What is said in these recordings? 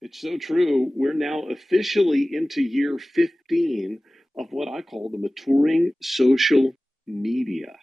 It's so true. We're now officially into year 15 of what I call the maturing social media.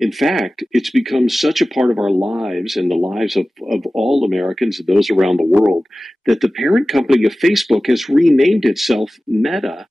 In fact, it's become such a part of our lives and the lives of, of all Americans and those around the world that the parent company of Facebook has renamed itself Meta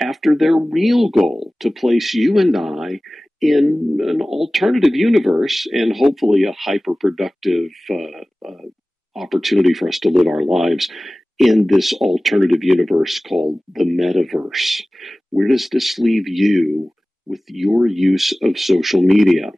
after their real goal to place you and I in an alternative universe and hopefully a hyper productive uh, uh, opportunity for us to live our lives in this alternative universe called the metaverse. Where does this leave you with your use of social media?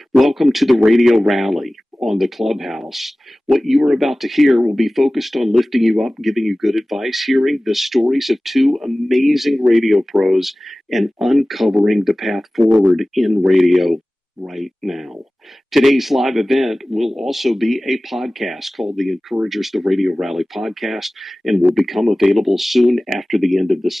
Welcome to the Radio Rally on the Clubhouse. What you are about to hear will be focused on lifting you up, giving you good advice, hearing the stories of two amazing radio pros, and uncovering the path forward in radio right now. Today's live event will also be a podcast called the Encouragers the Radio Rally podcast and will become available soon after the end of this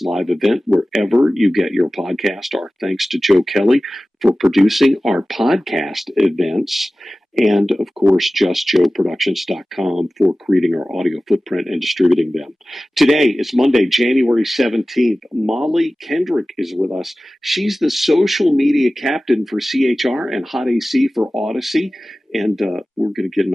live event wherever you get your podcast. Our thanks to Joe Kelley for producing our podcast events and of course justjoeproductions.com for creating our audio footprint and distributing them. Today is Monday, January 17th. Mollie Kendrick is with us. She's the social media captain for CHR and Hot AC for Audacy. And uh, we're going to get an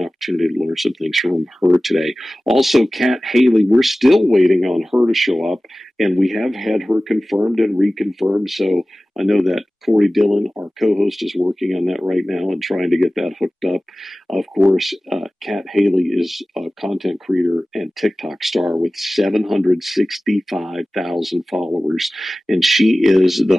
opportunity to learn some things from her today. Also, Cat Haley, we're still waiting on her to show up, and we have had her confirmed and reconfirmed. So I know that Corey Dylan, our co host, is working on that right now and trying to get that hooked up. Of course, uh, Cat Haley is a content creator and TikTok star with 765,000 followers, and she is the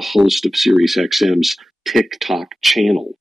host of SiriusXM's TikTok channel.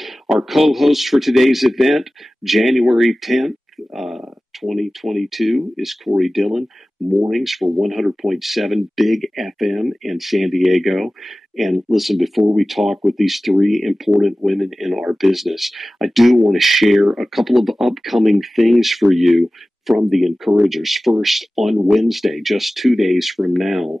Our co host for today's event, January 10th, uh, 2022, is Corey Dylan. Mornings for 100.7 Big FM in San Diego. And listen, before we talk with these three important women in our business, I do want to share a couple of upcoming things for you from the encouragers. First, on Wednesday, just two days from now,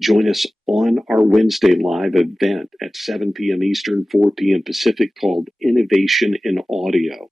join us on our Wednesday live event at 7 p.m. Eastern, 4 p.m. Pacific called Innovation in Audio.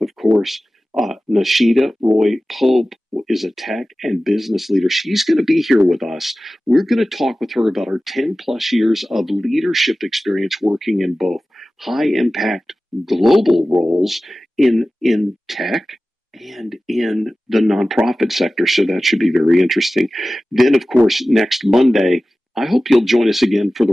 Of course, uh, Nashida Roy Pope is a tech and business leader. She's going to be here with us. We're going to talk with her about her 10 plus years of leadership experience working in both high impact global roles in, in tech and in the nonprofit sector. So that should be very interesting. Then, of course, next Monday, I hope you'll join us again for the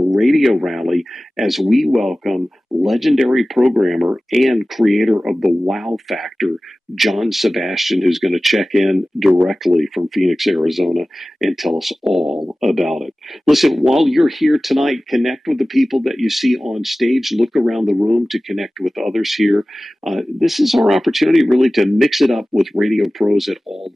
radio rally as we welcome legendary programmer and creator of the Wow Factor, John Sebastian, who's going to check in directly from Phoenix, Arizona, and tell us all about it. Listen, while you're here tonight, connect with the people that you see on stage. Look around the room to connect with others here. Uh, this is our opportunity really to mix it up with radio pros at all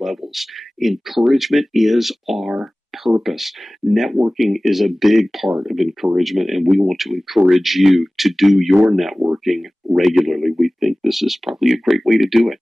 levels. Encouragement is our purpose. Networking is a big part of encouragement, and we want to encourage you to do your networking regularly. We think this is probably a great way to do it.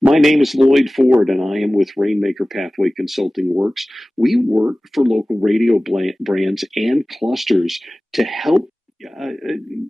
My name is Loyd Ford, and I am with Rainmaker Pathway Consulting Works. We work for local radio brands and clusters to help uh,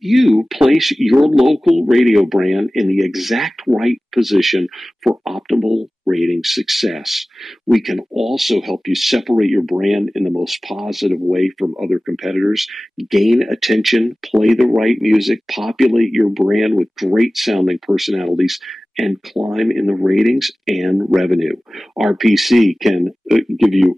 you place your local radio brand in the exact right position for optimal rating success. We can also help you separate your brand in the most positive way from other competitors, gain attention, play the right music, populate your brand with great sounding personalities, and climb in the ratings and revenue. RPC can uh, give you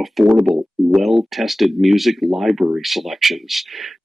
affordable, well tested music library selections,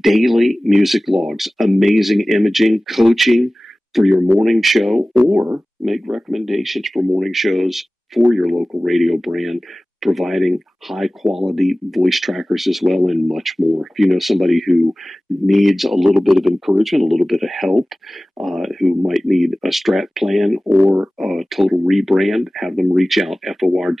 daily music logs, amazing imaging, coaching for your morning show, or make recommendations for morning shows for your local radio brand providing high quality voice trackers as well and much more. If you know somebody who needs a little bit of encouragement, a little bit of help, uh, who might need a strat plan or a total rebrand, have them reach out, FORD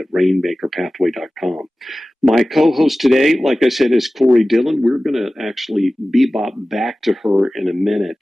at rainmakerpathway.com. My co-host today, like I said, is Corey Dylan. We're going to actually bebop back to her in a minute.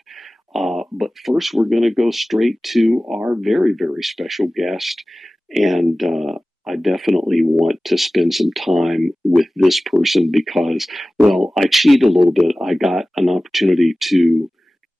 Uh, but first, we're going to go straight to our very, very special guest. And uh, I definitely want to spend some time with this person because, well, I cheated a little bit. I got an opportunity to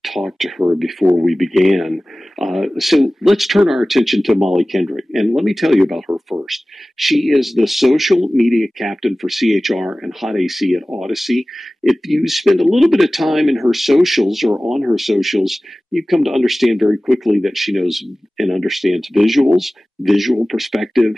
talk to her before we began. Uh, so let's turn our attention to Mollie Kendrick. And let me tell you about her first. She is the social media captain for CHR and Hot AC at Audacy. If you spend a little bit of time in her socials or on her socials, you come to understand very quickly that she knows and understands visuals, visual perspective,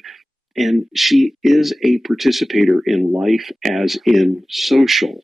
and she is a participator in life as in social.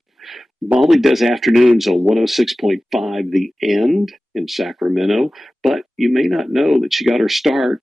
Mollie does afternoons on 106.5 The End in Sacramento, but you may not know that she got her start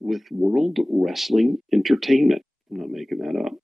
with World Wrestling Entertainment. I'm not making that up.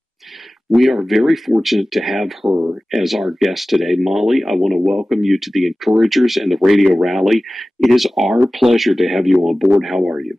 We are very fortunate to have her as our guest today. Mollie, I want to welcome you to the Encouragers and the Radio Rally. It is our pleasure to have you on board. How are you?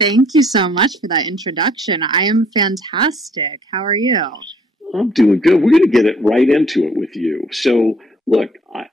Thank you so much for that introduction. I am fantastic. How are you? I'm doing good. We're going to get it right into it with you. So, look, I,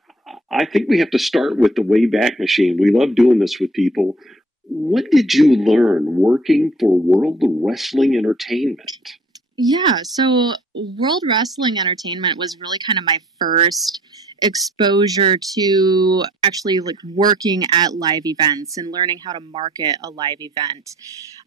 I think we have to start with the Wayback Machine. We love doing this with people. What did you learn working for World Wrestling Entertainment? Yeah, so World Wrestling Entertainment was really kind of my first exposure to actually like working at live events and learning how to market a live event.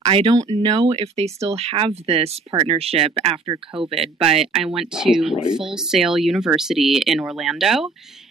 I don't know if they still have this partnership after COVID, but I went to right. Full Sail University in Orlando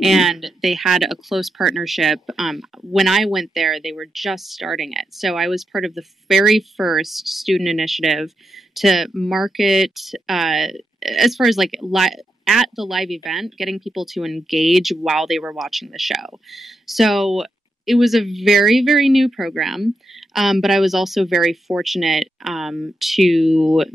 mm-hmm. and they had a close partnership. Um, when I went there, they were just starting it. So I was part of the very first student initiative to market, uh, as far as like li- at the live event, getting people to engage while they were watching the show. So it was a very, very new program, um, but I was also very fortunate um, to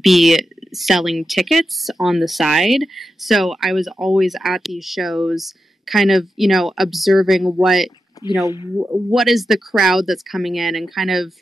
be selling tickets on the side. So I was always at these shows, kind of, you know, observing what, you know, w- what is the crowd that's coming in and kind of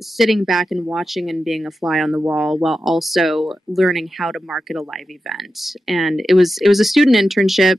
sitting back and watching and being a fly on the wall while also learning how to market a live event. And it was it was a student internship.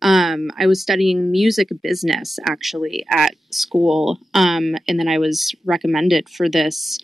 Um, I was studying music business actually at school, um, and then I was recommended for this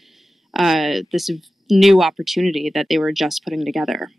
uh, this new opportunity that they were just putting together.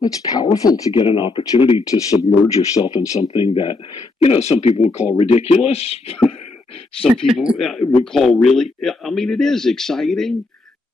It's powerful to get an opportunity to submerge yourself in something that, you know, some people would call ridiculous. some people uh, would call really i mean it is exciting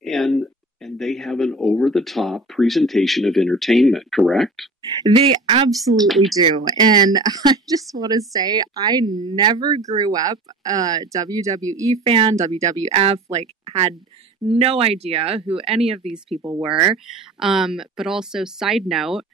and and they have an over the top presentation of entertainment correct? They absolutely do. And i just want to say i never grew up a wwe fan. Wwf like had no idea who any of these people were. Um, but also side note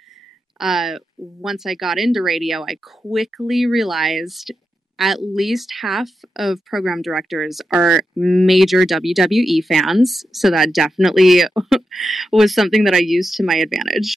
uh, once I got into radio, I quickly realized at least half of program directors are major WWE fans. So that definitely was something that I used to my advantage.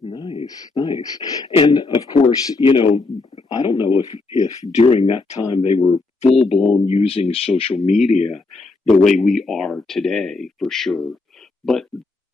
Nice, nice. And of course, you know, I don't know if if during that time they were full blown using social media the way we are today, for sure. But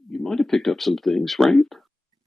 you might have picked up some things, right?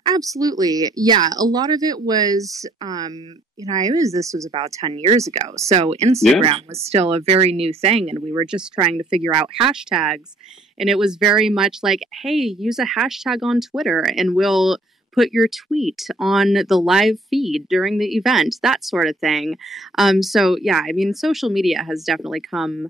Absolutely. Yeah. A lot of it was, um, you know, I was, this was about 10 years ago. So Instagram yeah. was still a very new thing. And we were just trying to figure out hashtags. And it was very much like, hey, use a hashtag on Twitter and we'll put your tweet on the live feed during the event, that sort of thing. Um, so, yeah, I mean, social media has definitely come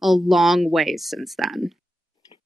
a long way since then.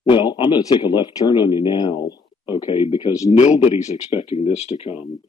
Well, I'm going to take a left turn on you now okay, because nobody's expecting this to come.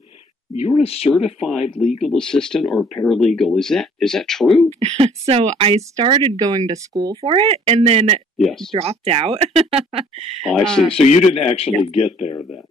You're a certified legal assistant or paralegal. Is that is that true? so I started going to school for it and then yes. dropped out. oh, I see. So you didn't actually yeah. get there then.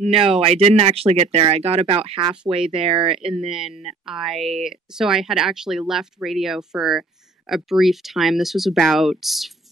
No, I didn't actually get there. I got about halfway there and then I so I had actually left radio for a brief time. This was about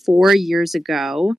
4 years ago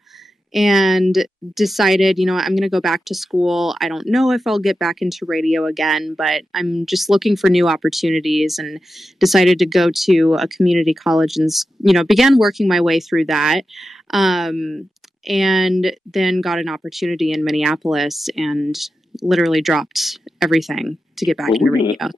and decided, you know, I'm going to go back to school. I don't know if I'll get back into radio again, but I'm just looking for new opportunities and decided to go to a community college and, you know, began working my way through that. Um, and then got an opportunity in Minneapolis and literally dropped everything to get back well, into radio. Gonna,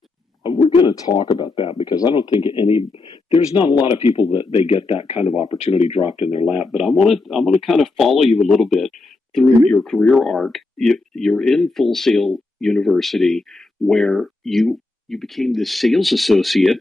we're going to talk about that because I don't think any there's not a lot of people that they get that kind of opportunity dropped in their lap. But I want to I want to kind of follow you a little bit through mm-hmm. your career arc. You, you're in Full Sail University where you you became the sales associate.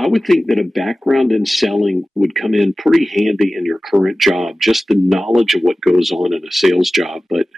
I would think that a background in selling would come in pretty handy in your current job, just the knowledge of what goes on in a sales job. But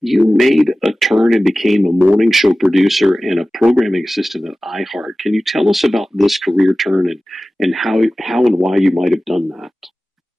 you made a turn and became a morning show producer and a programming assistant at iHeart. Can you tell us about this career turn and, and how, how and why you might have done that?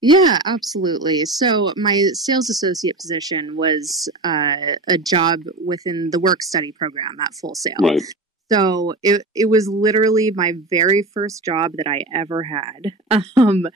Yeah, absolutely. So, my sales associate position was uh, a job within the work study program at Full Sail. Right. So it it was literally my very first job that I ever had. Um,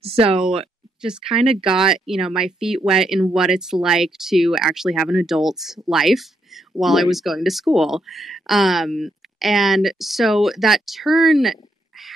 so just kind of got you know my feet wet in what it's like to actually have an adult life while right. I was going to school. Um, and so that turn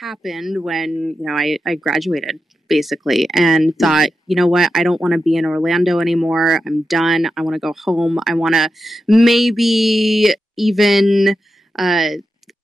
happened when you know I, I graduated basically and mm-hmm. thought you know what i don't want to be in orlando anymore i'm done i want to go home i want to maybe even uh,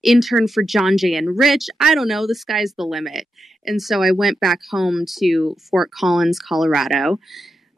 intern for John Jay and Rich. I don't know. The sky's the limit. And so I went back home to Fort Collins, Colorado.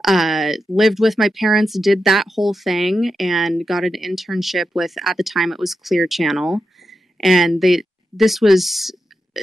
Uh, lived with my parents, did that whole thing, and got an internship with. At the time, it was Clear Channel, and they. This was uh,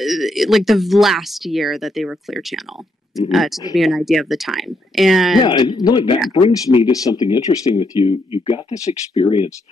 like the last year that they were Clear Channel. Mm-hmm. Uh, to give you an idea of the time. And yeah, and look, that yeah. brings me to something interesting with you. You got this experience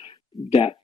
that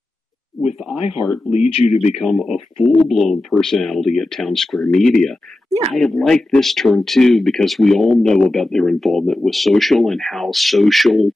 with iHeart leads you to become a full blown personality at Townsquare Media. Yeah. I have liked this turn too because we all know about their involvement with social and how social,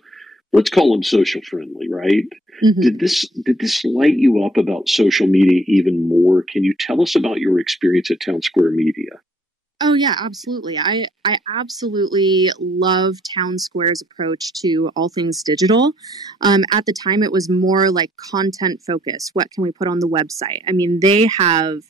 let's call them social friendly, right? Mm-hmm. Did this did this light you up about social media even more? Can you tell us about your experience at Townsquare Media? Oh yeah, absolutely. I I absolutely love Townsquare's approach to all things digital. Um, at the time, it was more like content focused. What can we put on the website? I mean, they have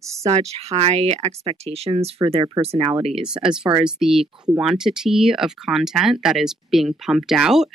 such high expectations for their personalities as far as the quantity of content that is being pumped out.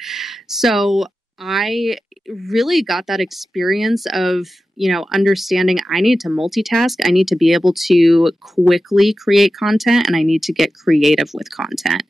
So I really got that experience of, you know, understanding I need to multitask. I need to be able to quickly create content and I need to get creative with content.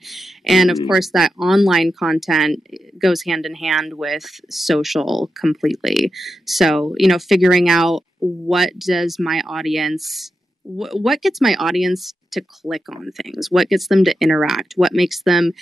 And of mm. course, that online content goes hand in hand with social completely. So, you know, figuring out what does my audience wh- what gets my audience to click on things? What gets them to interact? What makes them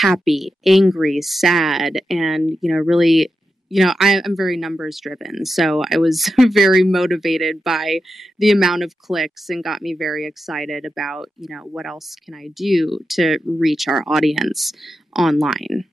happy, angry, sad, and you know, really you know, I, am very numbers driven. So I was very motivated by the amount of clicks and got me very excited about, you know, what else can I do to reach our audience online.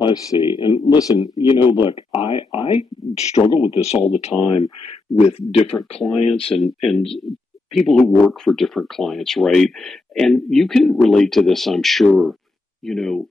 I see. And listen, you know, look, I I struggle with this all the time with different clients and and people who work for different clients, right? And you can relate to this, I'm sure. You know,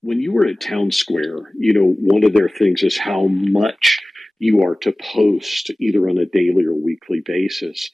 when you were at Townsquare, you know, one of their things is how much you are to post either on a daily or weekly basis.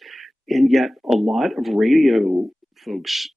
And yet, a lot of radio folks,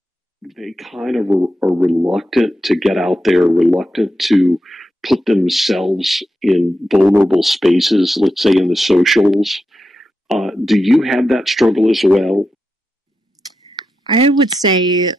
they kind of are reluctant to get out there, reluctant to put themselves in vulnerable spaces, let's say in the socials. Uh, do you have that struggle as well? I would say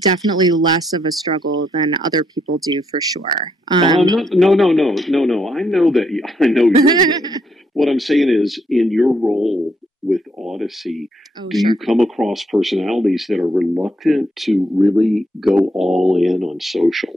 definitely less of a struggle than other people do for sure. Um, uh, no, no, no, no, no. I know that. I know what I'm saying is, in your role with Audacy, oh, do sure. you come across personalities that are reluctant to really go all in on social?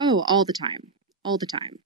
Oh, all the time, all the time.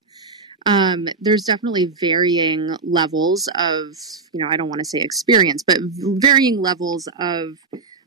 Um, there's definitely varying levels of, you know, I don't want to say experience, but varying levels of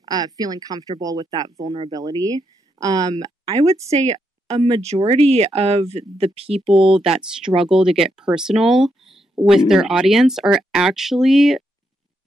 uh, feeling comfortable with that vulnerability. Um, I would say a majority of the people that struggle to get personal with their mm. audience are actually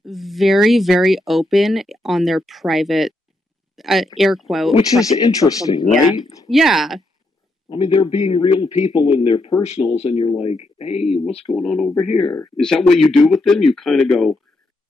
very, very open on their private uh, air quote, which is interesting, right? Yeah. I mean, they're being real people in their personals, and you're like, hey, what's going on over here? Is that what you do with them? You kind of go,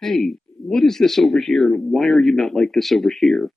hey, what is this over here? And why are you not like this over here?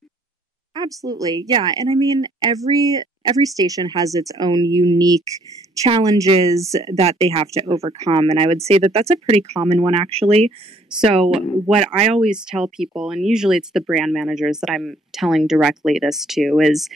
Absolutely. Yeah. And I mean, every every station has its own unique challenges that they have to overcome and i would say that that's a pretty common one actually so what i always tell people and usually it's the brand managers that i'm telling directly this to is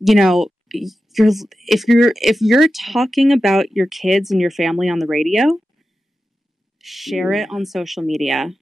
you know you're if you're if you're talking about your kids and your family on the radio share it mm. on social media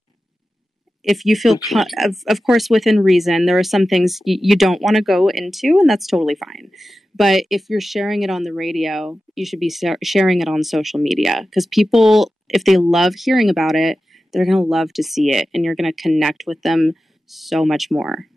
if you feel, of, of course, within reason, there are some things you, you don't want to go into, and that's totally fine. But if you're sharing it on the radio, you should be sharing it on social media because people, if they love hearing about it, they're going to love to see it and you're going to connect with them so much more.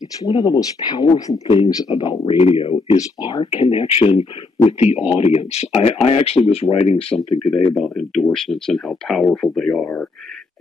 It's one of the most powerful things about radio is our connection with the audience. I, I actually was writing something today about endorsements and how powerful they are.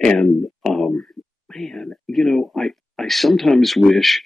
And um, man, you know, I, I sometimes wish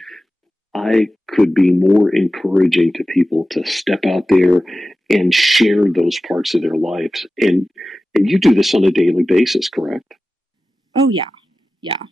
I could be more encouraging to people to step out there and share those parts of their lives. And and you do this on a daily basis, correct? Oh yeah. Yeah.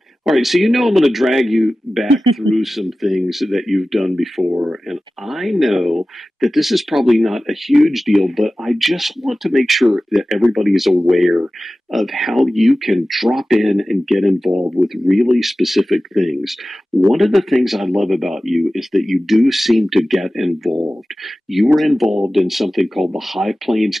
All right, so you know I'm going to drag you back through some things that you've done before. And I know that this is probably not a huge deal, but I just want to make sure that everybody is aware of how you can drop in and get involved with really specific things. One of the things I love about you is that you do seem to get involved. You were involved in something called the High Plains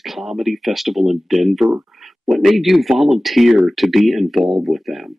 Comedy Festival in Denver. What made you volunteer to be involved with them?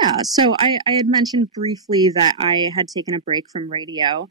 Yeah, so I, I had mentioned briefly that I had taken a break from radio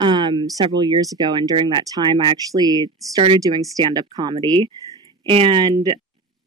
um, several years ago, and during that time, I actually started doing stand up comedy. And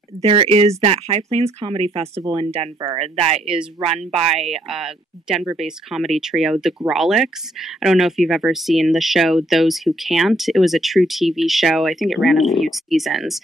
there is that High Plains Comedy Festival in Denver that is run by a Denver based comedy trio, the Grawlix. I don't know if you've ever seen the show Those Who Can't. It was a truTV show. I think it ran a few seasons.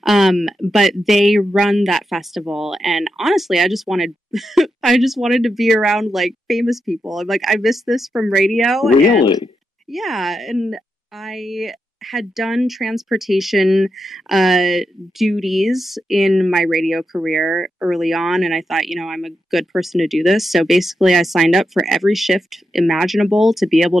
Um, but they run that festival. And honestly, I just wanted I just wanted to be around like famous people. I'm like, I missed this from radio. Really? And, yeah. And I had done transportation uh, duties in my radio career early on, and I thought, you know, I'm a good person to do this. So basically, I signed up for every shift imaginable to be able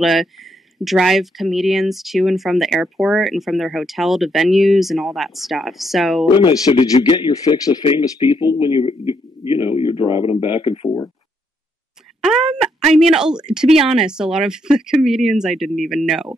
to drive comedians to and from the airport and from their hotel to venues and all that stuff. So, wait a minute. So, did you get your fix of famous people when you, you know, you're driving them back and forth? Um, I mean, to be honest, a lot of the comedians I didn't even know.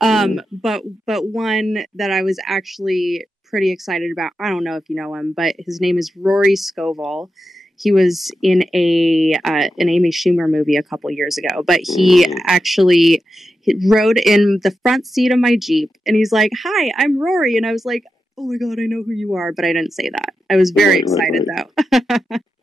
Um, mm. but but one that I was actually pretty excited about. I don't know if you know him, but his name is Rory Scovel. He was in a uh, an Amy Schumer movie a couple years ago, but he mm. actually he rode in the front seat of my Jeep, and he's like, "Hi, I'm Rory," and I was like, "Oh my god, I know who you are," but I didn't say that. I was very right, excited right, right. though.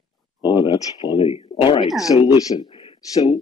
Oh, that's funny. All right. Yeah. So listen, so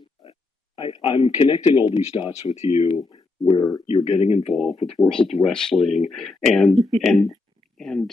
I, I'm connecting all these dots with you where you're getting involved with world wrestling and and and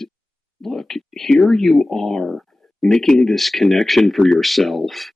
look, here you are making this connection for yourself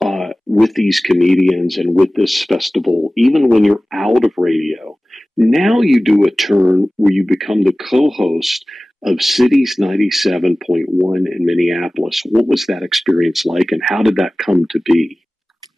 uh, with these comedians and with this festival, even when you're out of radio. Now you do a turn where you become the co host of Cities 97.1 in Minneapolis. What was that experience like and how did that come to be?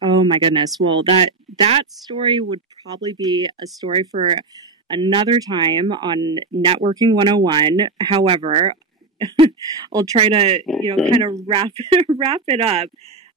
Oh my goodness. Well, that that story would probably be a story for another time on networking 101. However, I'll try to, you know, kind of wrap wrap it up.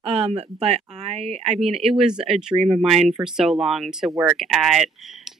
Um, but I I mean, it was a dream of mine for so long to work at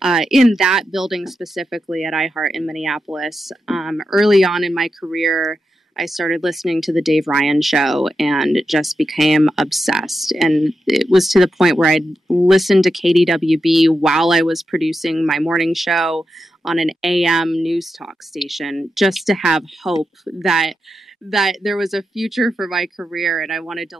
uh, in that building specifically at iHeart in Minneapolis. Um, early on in my career, I started listening to the Dave Ryan show and just became obsessed. And it was to the point where I'd listen to KDWB while I was producing my morning show on an AM news talk station just to have hope that that there was a future for my career and I wanted to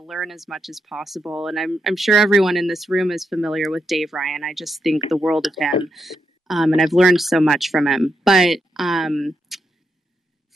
learn as much as possible. And I'm, I'm sure everyone in this room is familiar with Dave Ryan. I just think the world of him. Um, and I've learned so much from him. But um,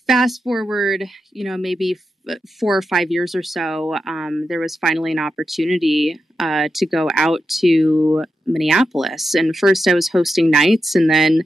fast forward, you know, maybe f- four or five years or so, um, there was finally an opportunity uh, to go out to Minneapolis. And first I was hosting nights and then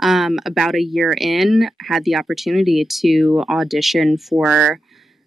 um, about a year in, had the opportunity to audition for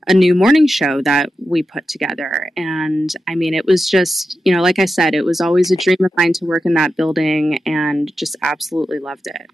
a new morning show that we put together. And I mean, it was just, you know, like I said, it was always a dream of mine to work in that building and just absolutely loved it.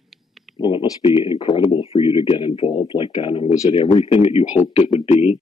Well, it must be incredible for you to get involved like that. And was it everything that you hoped it would be?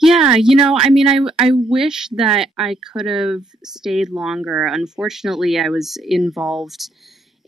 Yeah, you know, I mean, I I wish that I could have stayed longer. Unfortunately, I was involved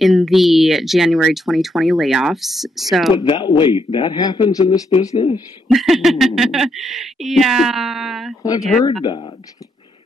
in the January 2020 layoffs. So but that wait, that happens in this business? Hmm. yeah. I've yeah. heard that.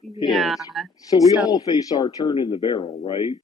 Yeah. Yes. So we So- all face our turn in the barrel, right?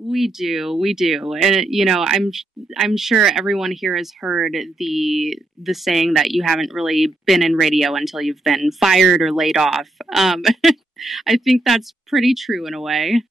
We do, we do, and you know, I'm I'm sure everyone here has heard the the saying that you haven't really been in radio until you've been fired or laid off. Um, I think that's pretty true in a way.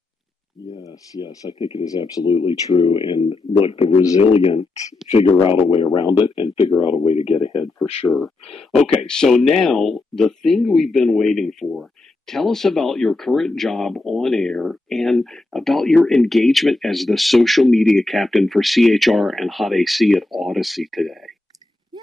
Yes, yes, I think it is absolutely true. And look, the resilient figure out a way around it and figure out a way to get ahead for sure. Okay, so now the thing we've been waiting for. Tell us about your current job on air and about your engagement as the social media captain for CHR and Hot AC at Audacy today.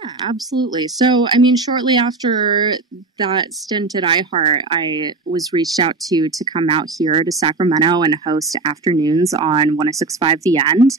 Yeah, absolutely. So, I mean, shortly after that stint at iHeart, I was reached out to to come out here to Sacramento and host afternoons on 1065 The End.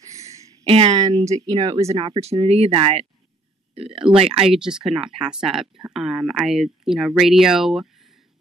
And, you know, it was an opportunity that, like, I just could not pass up. Um, I, you know, radio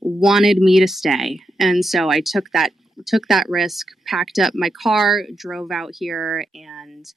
wanted me to stay. And so I took that took that risk, packed up my car, drove out here and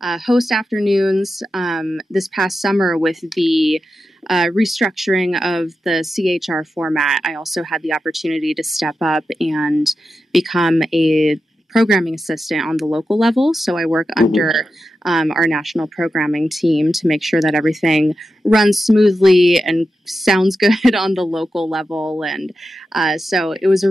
uh, host afternoons um, this past summer with the uh, restructuring of the CHR format. I also had the opportunity to step up and become a programming assistant on the local level. So I work under um, our national programming team to make sure that everything runs smoothly and sounds good on the local level. And uh, so it was a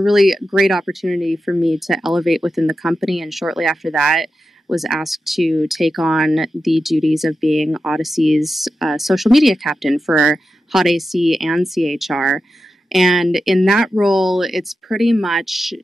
really great opportunity for me to elevate within the company. And shortly after that, was asked to take on the duties of being Audacy's uh, social media captain for Hot AC and CHR. And in that role, it's pretty much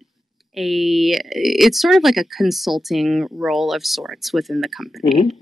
a it's sort of like a consulting role of sorts within the company. Mhm.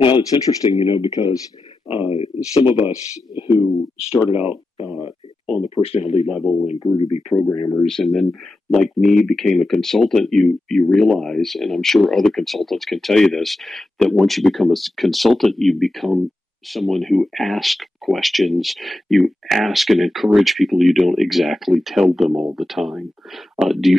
Well, it's interesting, you know, because uh, some of us who started out uh, on the personality level and grew to be programmers, and then, like me, became a consultant. You you realize, and I'm sure other consultants can tell you this, that once you become a consultant, you become someone who asks questions. You ask and encourage people. You don't exactly tell them all the time. Uh, do you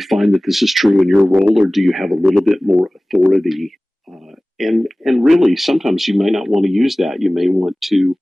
find that this is true in your role, or do you have a little bit more authority uh, and and really sometimes you may not want to use that you may want to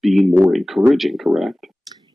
be more encouraging correct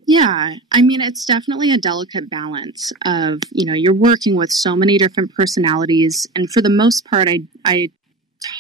Yeah, I mean, it's definitely a delicate balance of, you know, you're working with so many different personalities. And for the most part, I, I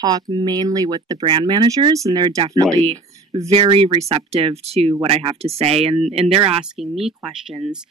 talk mainly with the brand managers, and they're definitely very receptive to what I have to say. And, and they're asking me questions.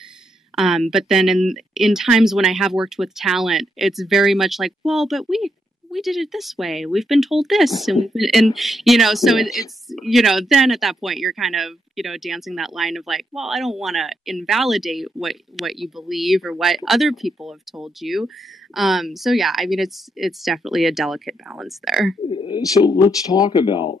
Um, but then in, in times when I have worked with talent, it's very much like, well, but we, we did it this way. We've been told this, and been, and you know, so it, it's you know, then at that point you're kind of you know dancing that line of like, well, I don't want to invalidate what what you believe or what other people have told you. Um, so yeah, I mean, it's it's definitely a delicate balance there. so let's talk about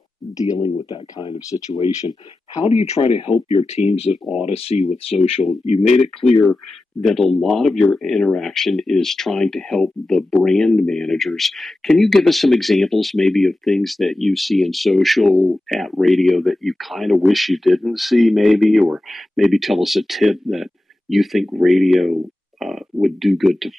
dealing with that kind of situation how do you try to help your teams at audacy with social you made it clear that a lot of your interaction is trying to help the brand managers. Can you give us some examples maybe of things that you see in social at radio that you kind of wish you didn't see maybe? Or maybe tell us a tip that you think radio uh, would do good to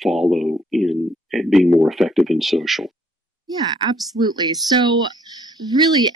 follow in being more effective in social. Yeah, absolutely. So, really,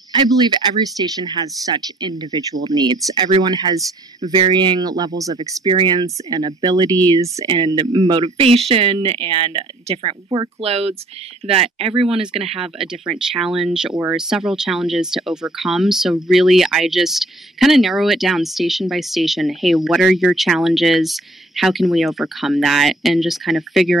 I believe every station has such individual needs. Everyone has varying levels of experience and abilities and motivation and different workloads, that everyone is going to have a different challenge or several challenges to overcome. So, really, I just kind of narrow it down station by station. Hey, what are your challenges? How can we overcome that? And just kind of figure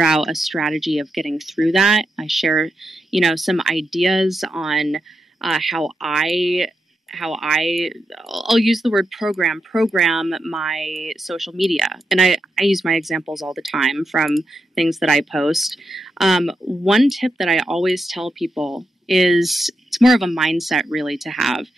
out a strategy of getting through that. I share, you know, some ideas on uh, how I how I I'll use the word program program my social media and I, I use my examples all the time from things that I post. Um, one tip that I always tell people is it's more of a mindset really to have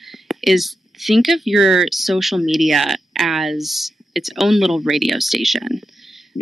is think of your social media as its own little radio station.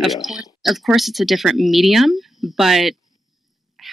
Of course, of course, it's a different medium, but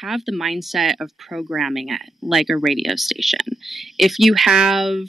have the mindset of programming it like a radio station. If you have,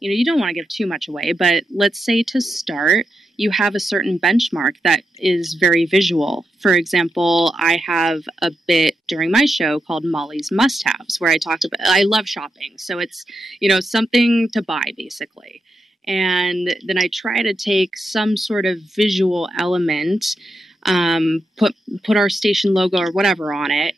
you know, you don't want to give too much away, but let's say to start, you have a certain benchmark that is very visual. For example, I have a bit during my show called Mollie's Must Haves, where I talk about, I love shopping. So it's, you know, something to buy basically. And then I try to take some sort of visual element um, put put our station logo or whatever on it,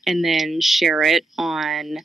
and then share it on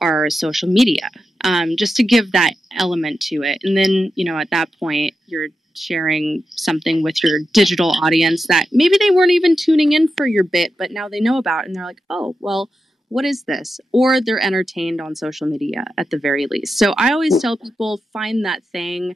our social media, um, just to give that element to it. And then you know at that point you're sharing something with your digital audience that maybe they weren't even tuning in for your bit, but now they know about, and they're like, oh well. What is this? Or they're entertained on social media at the very least. So I always tell people find that thing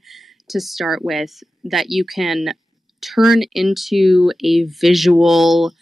to start with that you can turn into a visual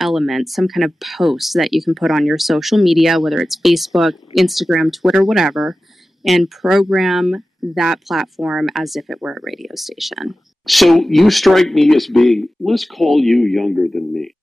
element, some kind of post that you can put on your social media, whether it's Facebook, Instagram, Twitter, whatever, and program that platform as if it were a radio station. So you strike me as being, let's call you younger than me.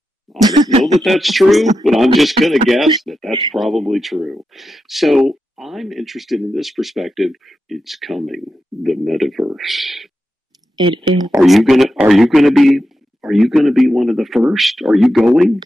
I don't know that that's true, but I'm just going to guess that that's probably true. So I'm interested in this perspective. It's coming, the metaverse. It is. Are you gonna Are you gonna be Are you gonna be one of the first? Are you going?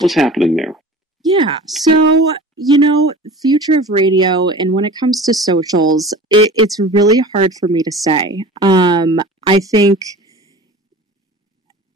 What's happening there? Yeah. So you know, future of radio, and when it comes to socials, it, it's really hard for me to say. Um, I think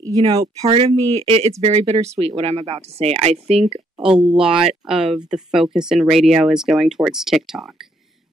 you know, part of me, it, it's very bittersweet what I'm about to say. I think a lot of the focus in radio is going towards TikTok,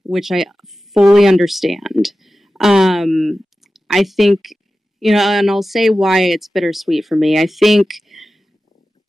which I fully understand. Um, I think, you know, and I'll say why it's bittersweet for me. I think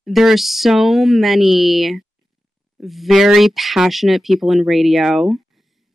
there are so many very passionate people in radio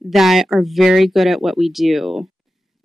that are very good at what we do.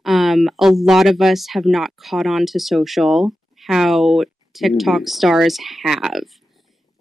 Um, a lot of us have not caught on to social how TikTok mm. stars have.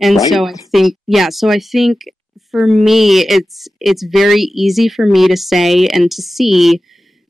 And right. so I think, yeah, so I think for me, it's it's very easy for me to say and to see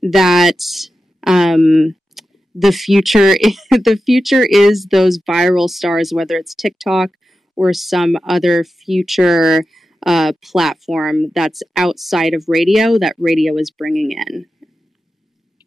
that um, the future the future is those viral stars, whether it's TikTok or some other future uh, platform that's outside of radio that radio is bringing in.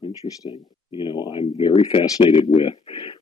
Interesting. You know, I'm very fascinated with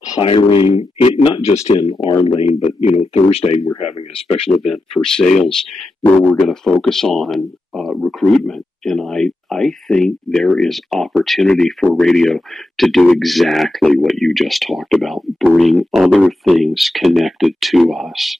hiring it not just in our lane but you know thursday we're having a special event for sales where we're going to focus on uh, recruitment and i i think there is opportunity for radio to do exactly what you just talked about bring other things connected to us.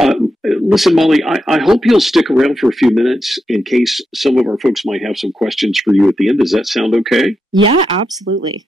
Uh, listen mollie I, I hope you'll stick around for a few minutes in case some of our folks might have some questions for you at the end. Does that sound okay? Yeah absolutely.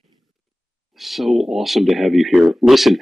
So awesome to have you here. Listen,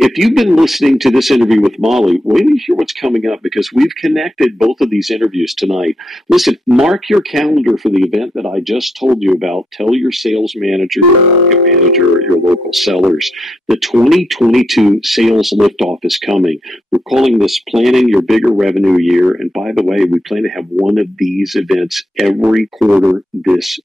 if you've been listening to this interview with Mollie, wait to hear what's coming up because we've connected both of these interviews tonight. Listen, mark your calendar for the event that I just told you about. Tell your sales manager, your market manager, your local sellers. The 2022 sales liftoff is coming. We're calling this Planning Your Bigger Revenue Year. And by the way, we plan to have one of these events every quarter this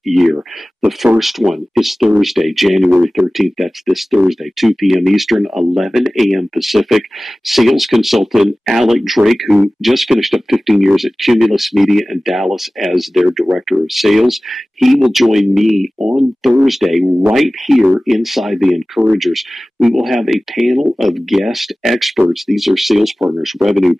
year. The first one is Thursday, January 13th. That's this Thursday, 2 p.m. Eastern, 11 a.m. Pacific. Sales consultant Alec Drake, who just finished up 15 years at Cumulus Media in Dallas as their director of sales, he will join me on Thursday right here inside the Encouragers. We will have a panel of guest experts. These are sales partners, revenue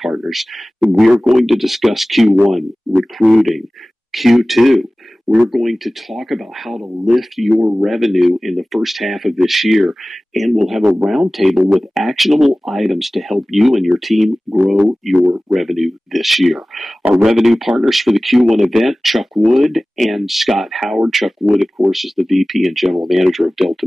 partners. We're going to discuss Q1, recruiting, Q2, we're going to talk about how to lift your revenue in the first half of this year. And we'll have a roundtable with actionable items to help you and your team grow your revenue this year. Our revenue partners for the Q1 event, Chuck Wood and Scott Howard. Chuck Wood, of course, is the VP and General Manager of Delta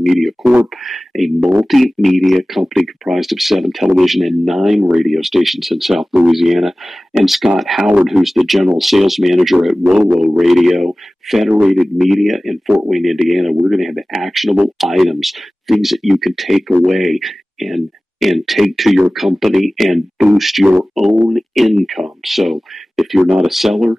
Media Corp, a multimedia company comprised of seven television and nine radio stations in South Louisiana. And Scott Howard, who's the General Sales Manager at WOWO Radio, Federated Media in Fort Wayne, Indiana, we're going to have actionable items, things that you can take away and and take to your company and boost your own income. So If you're not a seller,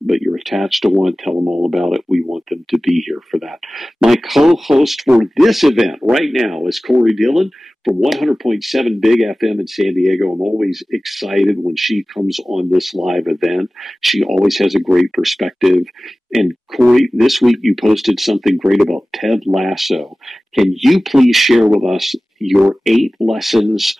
but you're attached to one, tell them all about it. We want them to be here for that. My co host for this event right now is Corey Dylan from 100.7 Big FM in San Diego. I'm always excited when she comes on this live event. She always has a great perspective. And Corey, this week you posted something great about Ted Lasso. Can you please share with us your eight lessons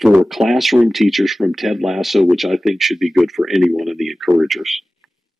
for classroom teachers from Ted Lasso, which I think should be good for anyone in the encouragers.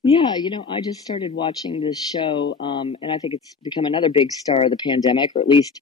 Yeah, you know, I just started watching this show, um, and I think it's become another big star of the pandemic, or at least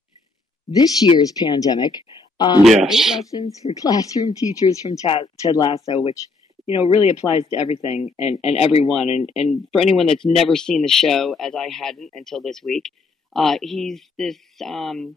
this year's pandemic. Um, yes. Eight lessons for classroom teachers from Ted, Ted Lasso, which you know really applies to everything and, and everyone. And, and for anyone that's never seen the show, as I hadn't until this week, uh, he's this um,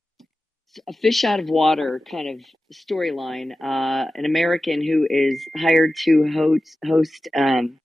a fish out of water kind of storyline. Uh, an American who is hired to host host um,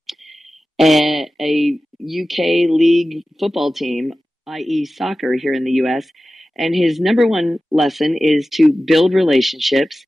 a, a UK league football team, i.e., soccer here in the US. And his number one lesson is to build relationships.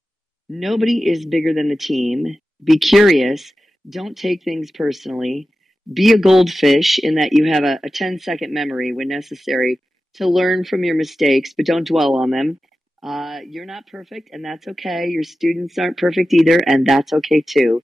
Nobody is bigger than the team. Be curious. Don't take things personally. Be a goldfish in that you have a, a 10 second memory when necessary to learn from your mistakes, but don't dwell on them. Uh, you're not perfect, and that's okay. Your students aren't perfect either, and that's okay too.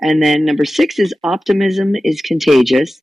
And then number six is optimism is contagious.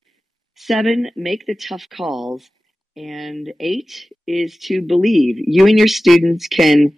Seven, make the tough calls. And eight is to believe you and your students can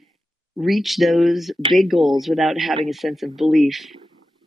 reach those big goals without having a sense of belief.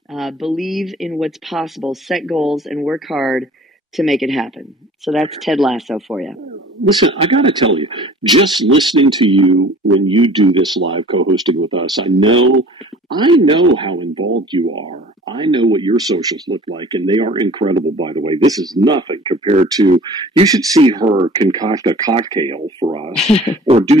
Uh, believe in what's possible, set goals, and work hard to make it happen. So that's Ted Lasso for you. Listen, I got to tell you, just listening to you when you do this live co-hosting with us, I know, I know how involved you are. I know what your socials look like, and they are incredible. By the way, this is nothing compared to. You should see her concoct a cocktail for us, or do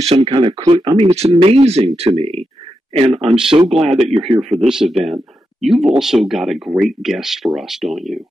some kind of cook. I mean, it's amazing to me, and I'm so glad that you're here for this event. You've also got a great guest for us, don't you?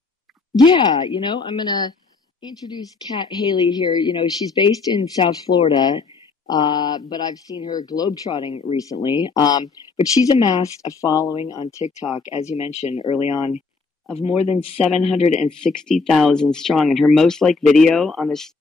Yeah, you know, I'm gonna introduce Cat Haley here. You know, she's based in South Florida, uh, but I've seen her globetrotting recently. Um, but she's amassed a following on TikTok, as you mentioned early on, of more than 760,000 strong. And her most liked video on this,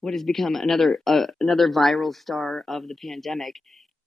what has become another uh, another viral star of the pandemic,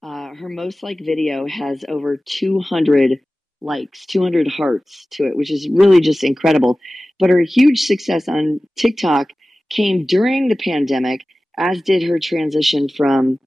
uh, her most liked video has over 200 likes, 200 hearts to it, which is really just incredible. But her huge success on TikTok came during the pandemic, as did her transition from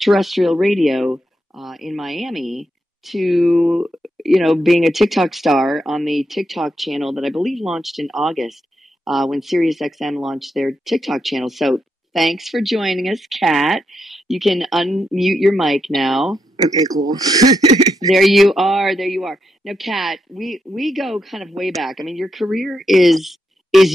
terrestrial radio uh, in Miami to you know being a TikTok star on the TikTok channel that I believe launched in August uh, when SiriusXM launched their TikTok channel. So thanks for joining us, Cat. You can unmute your mic now. Okay, cool. there you are. There you are. Now, Cat, we we go kind of way back. I mean, your career is is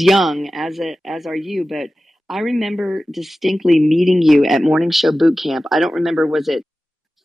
young as a as are you, but I remember distinctly meeting you at Morning Show Boot Camp. I don't remember. Was it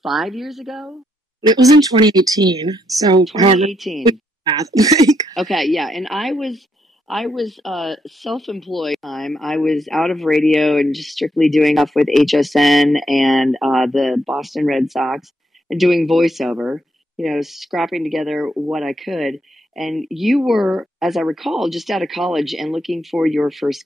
five years ago? It was in 2018. So 2018. okay, yeah, and I was I was uh, self-employed time. I was out of radio and just strictly doing stuff with HSN and uh, the Boston Red Sox and doing voiceover. You know, scrapping together what I could. And you were, as I recall, just out of college and looking for your first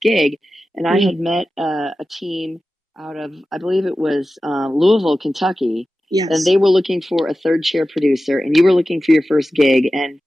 gig. And I had met uh, a team out of, I believe it was uh, Louisville, Kentucky. Yes. And they were looking for a third chair producer, and you were looking for your first gig. And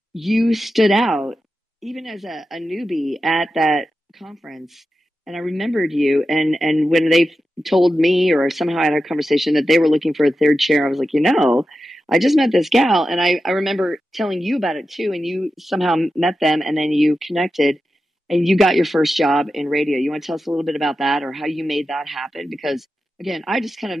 you stood out even as a, a newbie at that conference and I remembered you. And and when they told me, or somehow I had a conversation that they were looking for a third chair, I was like, you know, I just met this gal, and I I remember telling you about it too, and you somehow met them, and then you connected, and you got your first job in radio. You want to tell us a little bit about that, or how you made that happen? Because again, I just kind of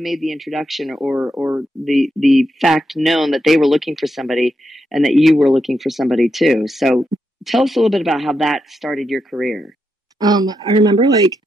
made the introduction, or or the the fact known that they were looking for somebody, and that you were looking for somebody too. So tell us a little bit about how that started your career. Um, I remember like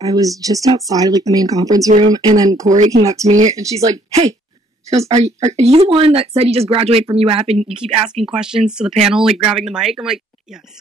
I was just outside like the main conference room, and then Corey came up to me and she's like, "Hey." She goes, are you, are you the one that said you just graduated from UF and you keep asking questions to the panel, like grabbing the mic? I'm like, yes.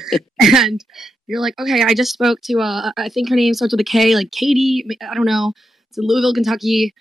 and you're like, okay, I just spoke to, uh, I think her name starts with a K, like Katie, I don't know. It's in Louisville, Kentucky.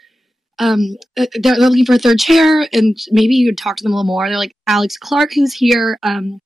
Um, uh, they're, they're looking for a third chair and maybe you'd talk to them a little more. They're like, Alex Clark, who's here. Um,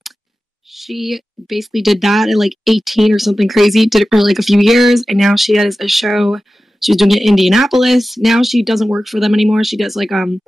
she basically did that at like 18 or something crazy. Did it for like a few years, and now she has a show. She was doing it in Indianapolis. Now she doesn't work for them anymore. She does like um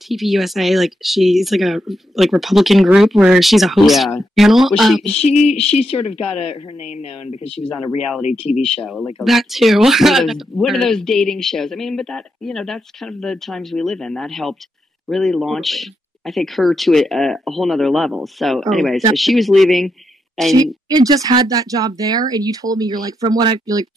TPUSA. Like she's like a like Republican group where she's a host Yeah. panel. Well, Um, she she she sort of got a, her name known because she was on a reality TV show, like a, that too. one, of those, one of those dating shows. I mean, but that you know that's kind of the times we live in. That helped really launch, Totally. I think, her to a, a, whole nother level. So, Oh, anyway, so she was leaving, and she had just had that job there, and you told me you're like from what I feel like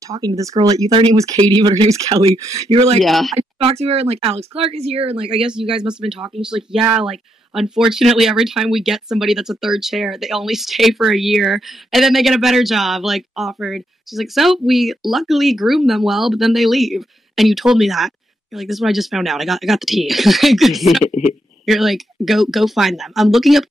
talking to this girl that you thought her name was Katie, but her name's Kelly. You were like, yeah, I talked to her, and like Alex Clark is here, and like I guess you guys must have been talking. She's like, yeah, like unfortunately, every time we get somebody that's a third chair, they only stay for a year, and then they get a better job like offered. She's like, so we luckily groom them well, but then they leave, and you told me that. You're like, this is what I just found out. I got I got the tea. So you're like, go go find them. I'm looking up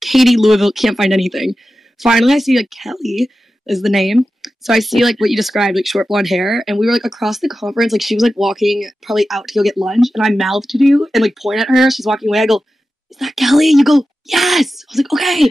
Katie Louisville, can't find anything. Finally, I see like Kelly is the name. So I see like what you described, like short blonde hair, and we were like across the conference, like she was like walking probably out to go get lunch, and I mouthed to you and like point at her. She's walking away. I go, "Is that Kelly?" You go, "Yes." I was like, "Okay."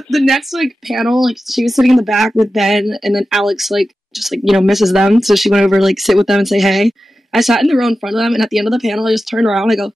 the next like panel, like she was sitting in the back with Ben, and then Alex like just like you know misses them, so she went over like sit with them and say hey. I sat in the row in front of them, and at the end of the panel, I just turned around. And I go,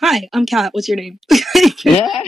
"Hi, I'm Cat. What's your name?" yeah.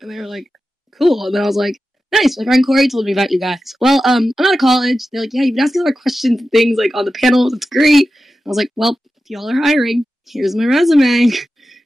And they were like, cool. And then I was like, nice. My friend Corey told me about you guys. Well, um, I'm out of college. They're like, yeah, you've been asking a lot of questions and things like on the panel. That's great. I was like, well, if y'all are hiring, here's my resume.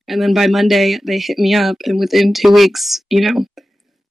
And then by Monday, they hit me up. And within two weeks, you know,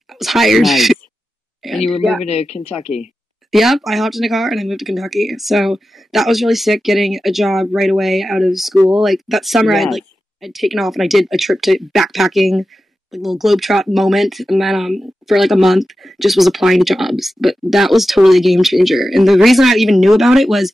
I was hired. Nice. And you were yeah. moving to Kentucky. Yep, I hopped in a car and I moved to Kentucky. So that was really sick getting a job right away out of school. Like that summer, I'd like I'd taken off and I did a trip to backpacking, like little globetrot moment, and then um for like a month just was applying to jobs. But that was totally a game changer. And the reason I even knew about it was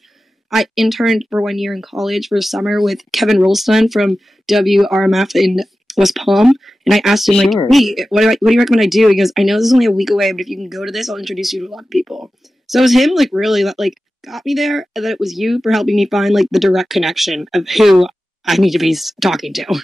I interned for one year in college for a summer with Kevin Rolston from WRMF in West Palm, and I asked him Sure. like, "Hey, what do I what do you recommend I do?" He goes, "I know this is only a week away, but if you can go to this, I'll introduce you to a lot of people." So it was him like really that like got me there, and then it was you for helping me find like the direct connection of who I need to be talking to.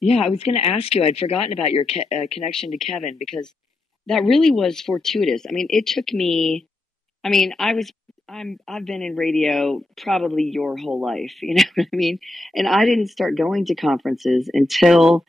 Yeah, I was going to ask you. I'd forgotten about your Ke- uh, connection to Kevin because that really was fortuitous. I mean, it took me. I mean, I was. I'm. I've been in radio probably your whole life. You know what I mean? And I didn't start going to conferences until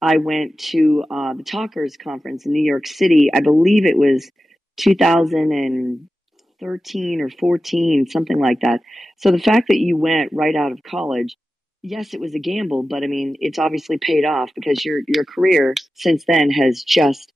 I went to uh, the Talkers conference in New York City. I believe it was 2013 or 14, something like that. So the fact that you went right out of college yes, it was a gamble, but I mean, it's obviously paid off because your your career since then has just.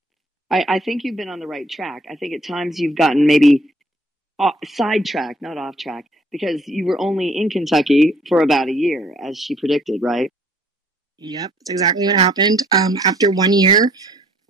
I, I think you've been on the right track. I think at times you've gotten maybe sidetracked, not off track, because you were only in Kentucky for about a year, as she predicted, right? Yep, that's exactly what happened. Um, after one year,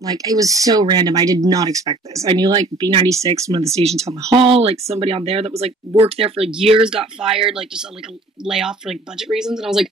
like it was so random. I did not expect this. I knew like B96, one of the stations on the hall, like somebody on there that was like worked there for years got fired, like just like a layoff for like budget reasons. And I was like,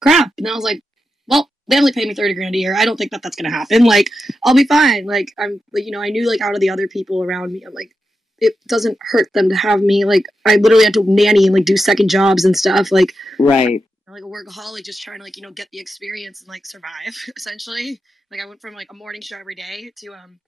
crap. And I was like, well, they only pay me 30 grand a year. I don't think that that's going to happen. Like, I'll be fine. Like, I'm like, you know, I knew like out of the other people around me, I'm like, it doesn't hurt them to have me. Like, I literally had to nanny and like do second jobs and stuff. Like, Right. I'm like a workaholic just trying to like you know get the experience and like survive essentially like i went from like a morning show every day to um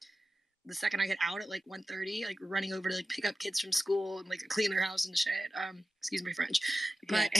the second i get out at like 1.30 like running over to like pick up kids from school and like clean their house and shit um excuse my french but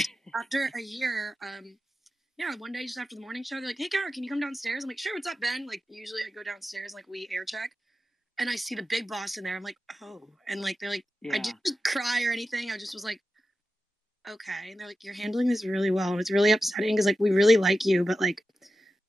after a year um yeah one day just after the morning show they're like hey Kara, can you come downstairs i'm like sure what's up ben like usually i go downstairs like we air check and i see the big boss in there i'm like oh and like they're like I didn't cry or anything. I just was like, okay. And they're like, you're handling this really well. And it's really upsetting because like we really like you, but like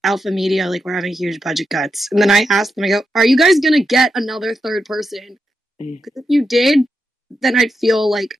Alpha Media, like we're having huge budget cuts. And then I asked them, I go, are you guys gonna get another third person? Mm. Because if you did, then I'd feel like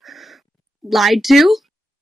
lied to.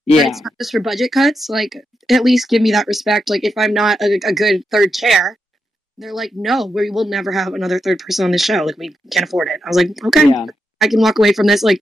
But Yeah. it's not just for budget cuts. Like at least give me that respect. Like if I'm not a, a good third chair. They're like, no, we will never have another third person on the show. Like, we can't afford it. I was like, okay, Yeah. I can walk away from this like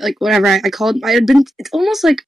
like whatever. I, I called I had been it's almost like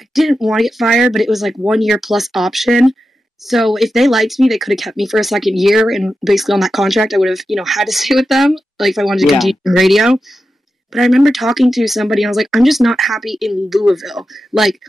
I didn't want to get fired, but it was like one year plus option. So if they liked me, they could have kept me for a second year and basically on that contract I would have, you know, had to stay with them, like if I wanted to Yeah. continue radio. But I remember talking to somebody and I was like, I'm just not happy in Louisville. Like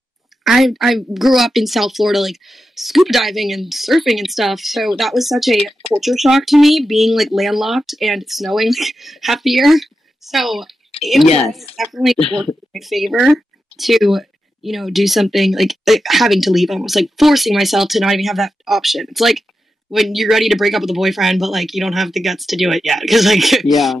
I I grew up in South Florida, like scuba diving and surfing and stuff. So that was such a culture shock to me, being like landlocked and snowing like, half the year. So it Yes. definitely worked in my favor to you know do something like, like having to leave, almost like forcing myself to not even have that option. It's like when you're ready to break up with a boyfriend, but like you don't have the guts to do it yet because like Yeah.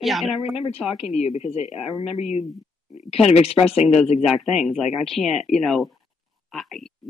And, Yeah. and I remember talking to you because it, I remember you kind of expressing those exact things. Like, I can't, you know, I,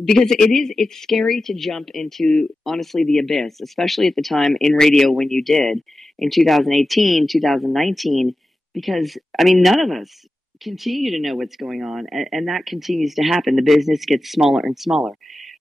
because it is, it's scary to jump into, honestly, the abyss, especially at the time in radio when you did in 2018, 2019, because, I mean, none of us continue to know what's going on. And, and that continues to happen. The business gets smaller and smaller.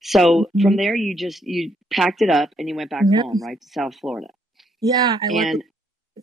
So Mhm. from there, you just, you packed it up and you went back home, right, to South Florida. yeah, I And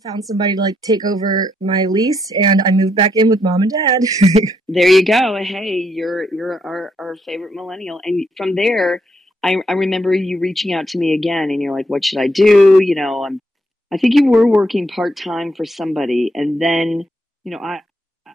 found somebody to like take over my lease, and I moved back in with mom and dad. There you go. Hey, you're you're our, our favorite millennial. And from there, I I remember you reaching out to me again and you're like, what should I do? You know, I'm I think you were working part time for somebody and then, you know, I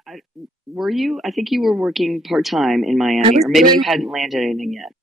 I were you? I think you were working part time in Miami, or maybe you hadn't landed anything yet.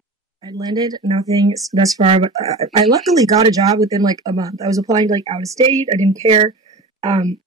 I landed nothing thus far, but I, I luckily got a job within like a month. I was applying to like out of state. I didn't care. Um,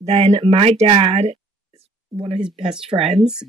then my dad, one of his best friends,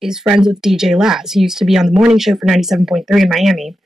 is friends with DJ Laz. He used to be on the morning show for 97.3 in Miami.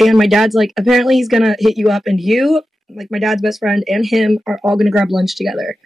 And my dad's like, apparently he's gonna hit you up, and you, like my dad's best friend, and him are all gonna grab lunch together.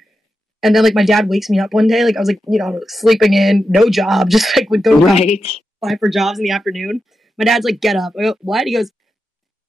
And then like my dad wakes me up one day, like I was like, you know, sleeping in, no job, just like would go Right. apply for jobs in the afternoon. My dad's like, get up. I go, what? He goes,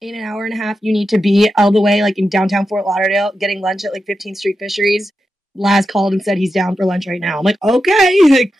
in an hour and a half, you need to be all the way like in downtown Fort Lauderdale getting lunch at like 15th Street Fisheries. Laz called and said he's down for lunch right now. I'm like, okay. Like,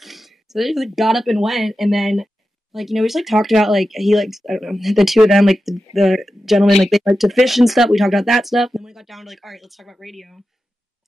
so they just like got up and went. And then, like, you know, we just like talked about like, he like, I don't know, the two of them, like the, the gentleman, like they like to fish and stuff. We talked about that stuff. And then we got down to like, all right, let's talk about radio.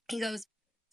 He goes,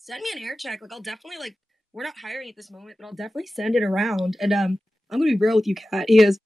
send me an air check. Like, I'll definitely like, we're not hiring at this moment, but I'll definitely send it around. And um, I'm gonna be real with you, Cat. He goes,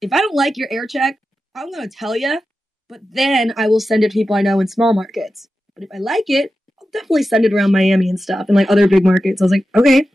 if I don't like your air check, I'm gonna tell you, but then I will send it to people I know in small markets. But if I like it, I'll definitely send it around Miami and stuff and like other big markets. I was like, okay.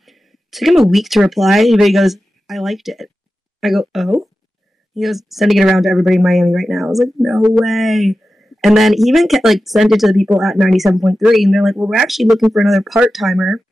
Took him a week to reply, but he goes, I liked it. I go, oh. He goes, sending it around to everybody in Miami right now. I was like, no way. And then he even kept, like sent it to the people at 97.3, and they're like, well, we're actually looking for another part timer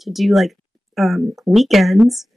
to do like um, weekends.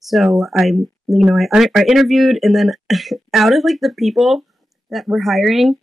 So I, you know, I, I interviewed, and then out of like the people that were hiring,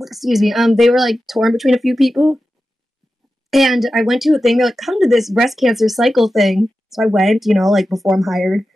excuse me, um, they were like torn between a few people. And I went to a thing. They're like, "Come to this breast cancer cycle thing." So I went, you know, like before I'm hired.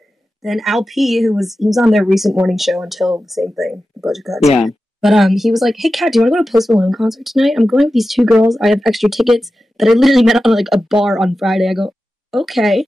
Then Al P, who was he was on their recent morning show until the same thing, budget cuts. Yeah. But um, he was like, "Hey, Cat, do you want to go to Post Malone concert tonight? I'm going with these two girls. I have extra tickets that I literally met on like a bar on Friday." I go, "Okay."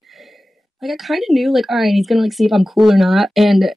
Like I kind of knew, like, all right, he's gonna like see if I'm cool or not, and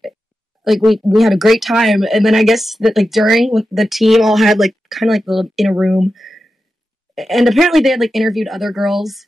like we we had a great time. And then I guess that like during the team all had like kind of like the in a room, and apparently they had like interviewed other girls,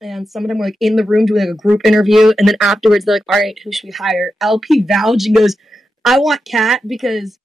and some of them were like in the room doing like a group interview, and then afterwards they're like, all right, who should we hire? LP vouch and goes, I want Cat because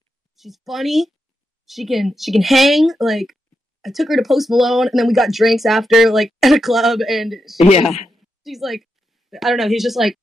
she's funny. She can she can hang. Like I took her to Post Malone and then we got drinks after like at a club and she Yeah. she's like I don't know, he's just like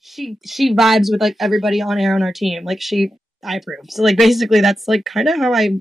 she she vibes with like everybody on air on our team. Like she I approve. So like basically that's like kind of how I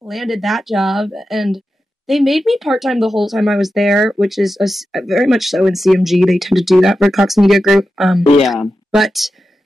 landed that job and they made me part time the whole time I was there, which is a very much so in CMG. They tend to do that for Cox Media Group. Um, Yeah. but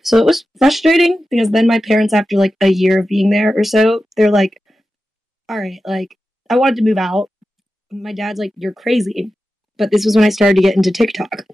so it was frustrating because then my parents, after like a year of being there or so, they're like, all right, like I wanted to move out. My dad's like, you're crazy. But this was when I started to get into TikTok.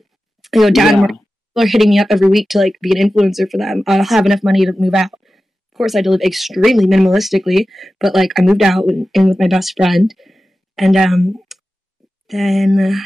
I go, Dad, Yeah. are hitting me up every week to like be an influencer for them. I'll have enough money to move out. Of course, I had to live extremely minimalistically, but like I moved out in, with my best friend, and um, then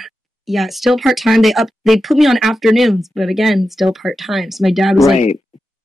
yeah, still part time. They up they put me on afternoons, but again, still part time. So my dad was like,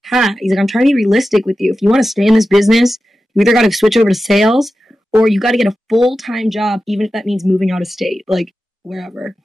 "Ha!" He's like, "I'm trying to be realistic with you. If you want to stay in this business, you either got to switch over to sales, or you got to get a full time job, even if that means moving out of state, like wherever."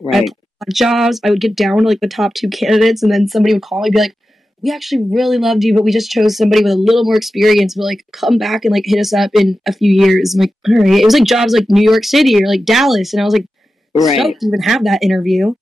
Right. jobs. I would get down to like the top two candidates, and then somebody would call me and be like, "We actually really loved you, but we just chose somebody with a little more experience. But like, come back and like hit us up in a few years." I'm like, "All right." It was like jobs like New York City or like Dallas, and I was like, Right. stoked to even have that interview.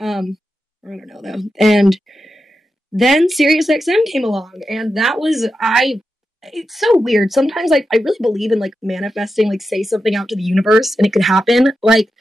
Um, I don't know though, and then SiriusXM came along, and that was I. It's so weird. Sometimes I, I really believe in like manifesting, like say something out to the universe and it could happen. Like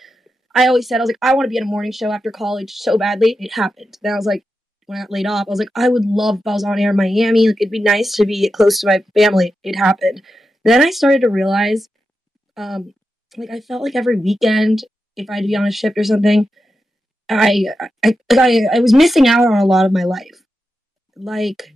I always said, I was like, I want to be in a morning show after college so badly. It happened. Then I was like, when I got laid off, I was like, I would love if I was on air in Miami. Like it'd be nice to be close to my family. It happened. Then I started to realize, um, like I felt like every weekend, if I had to be on a shift or something, I I I, I was missing out on a lot of my life. Like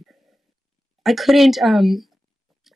I couldn't um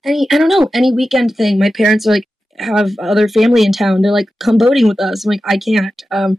any I don't know any weekend thing. My parents are like have other family in town. They're like come boating with us. I'm like I can't. Um,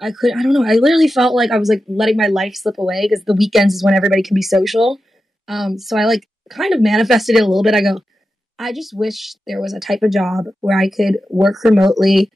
I could I don't know. I literally felt like I was like letting my life slip away because the weekends is when everybody can be social. Um, so I like kind of manifested it a little bit. I go, I just wish there was a type of job where I could work remotely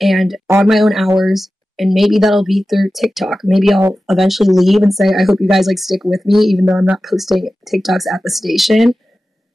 and on my own hours and maybe that'll be through TikTok. Maybe I'll eventually leave and say, I hope you guys like stick with me, even though I'm not posting TikToks at the station.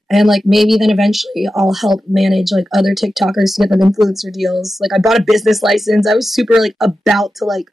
And like maybe then eventually I'll help manage like other TikTokers to get them influencer deals. Like I bought a business license. I was super like about to like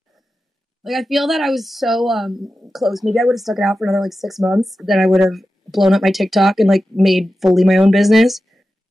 like I feel that I was so um close. Maybe I would have stuck it out for another like six months. Then I would have blown up my TikTok and like made fully my own business.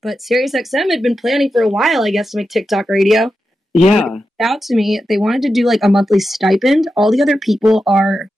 But SiriusXM had been planning for a while, I guess, to make TikTok radio. Yeah. Out to me, they wanted to do like a monthly stipend. All the other people are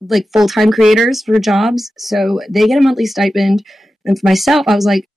like full time creators for jobs, so they get a monthly stipend. And for myself, I was like,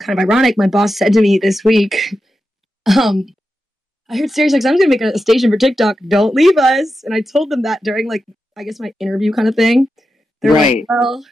kind of ironic. My boss said to me this week, um, I heard SiriusXM I'm gonna make a station for TikTok. Don't leave us. And I told them that during like I guess my interview kind of thing. They're Right. like, well,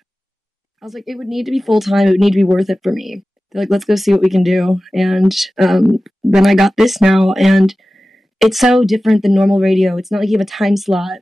I was like, it would need to be full time. It would need to be worth it for me. They're like, let's go see what we can do. And um, then I got this now, and it's so different than normal radio. It's not like you have a time slot.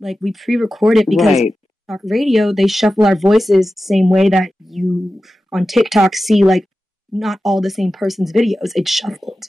Like we pre-record it because right. talk radio, they shuffle our voices same way that you on TikTok see like not all the same person's videos. It's shuffled.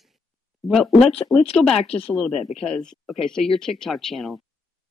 Well, let's let's go back just a little bit because okay, so your TikTok channel.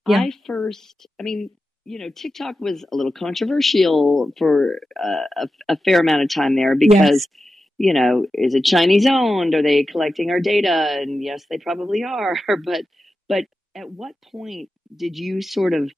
Yeah. I first, I mean, you know, TikTok was a little controversial for uh, a, a fair amount of time there because, you know, is it Chinese owned? Are they collecting our data? And yes, they probably are. But but at what point did you sort of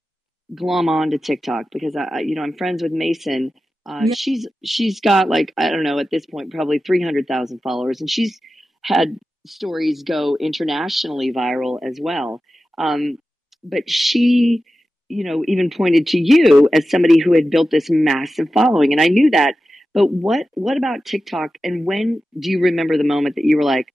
glom on to TikTok? Because I, I- you know, I'm friends with Mason. Uh, Yeah. She's she's got like I don't know at this point probably three hundred thousand followers, and she's had stories go internationally viral as well. Um, but she, you know, even pointed to you as somebody who had built this massive following, and I knew that. But what what about TikTok? And when do you remember the moment that you were like,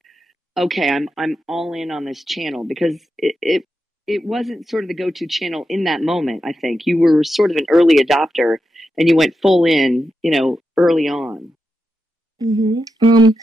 okay, I'm I'm all in on this channel because it it, it wasn't sort of the go to channel in that moment. I think you were sort of an early adopter, and you went full in, you know, early on. hmm Um,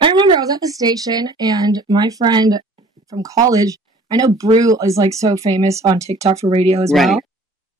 I remember I was at the station and my friend from college, I know Brew is like so famous on TikTok for radio as well.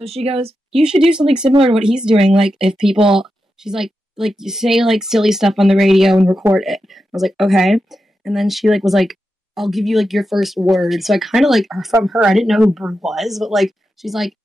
So she goes, "You should do something similar to what he's doing. Like if people," she's like, "like you say like silly stuff on the radio and record it." I was like, "Okay," and then she like was like, "I'll give you like your first word." So I kind of like from her, I didn't know who Brew was, but like she's like,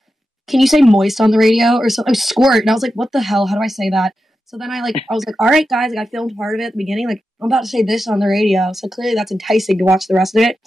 "Can you say moist on the radio or something?" Squirt, and I was like, "What the hell? How do I say that?" So then I like I was like, "All right, guys, like I filmed part of it at the beginning. Like I'm about to say this on the radio, so clearly that's enticing to watch the rest of it."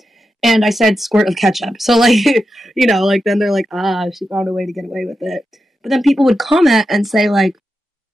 And I said squirt of ketchup. So like you know, like then they're like, ah, she found a way to get away with it. But then people would comment and say like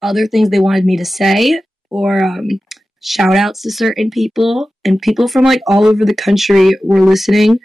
other things they wanted me to say or um, shout outs to certain people. And people from like all over the country were listening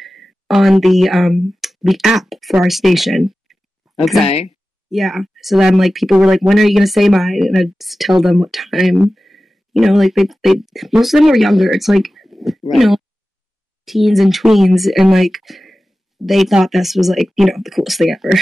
on the um, the app for our station. Okay. Yeah. So then like people were like, when are you gonna say mine? And I'd just tell them what time. You know, like they they most of them were younger. It's like Right. you know, teens and tweens, and like they thought this was like you know the coolest thing ever.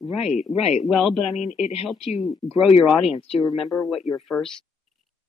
Right, right. Well, but I mean, it helped you grow your audience. Do you remember what your first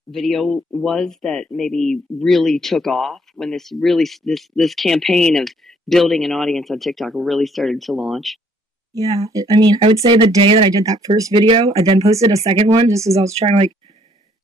video was that maybe really took off when this really this this campaign of building an audience on TikTok really started to launch? Yeah, I mean, I would say the day that I did that first video, I then posted a second one just because I was trying to like,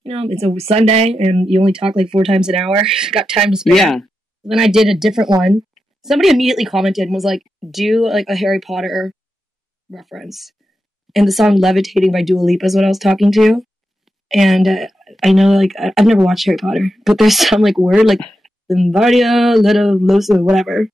you know, it's a Sunday and you only talk like four times an hour. Got time to spare. Yeah. Then I did a different one. Somebody immediately commented and was like, "Do like a Harry Potter reference." And the song "Levitating" by Dua Lipa is what I was talking to. And uh, I know, like, I- I've never watched Harry Potter, but there's some like word like "Limbardia Letosa," whatever.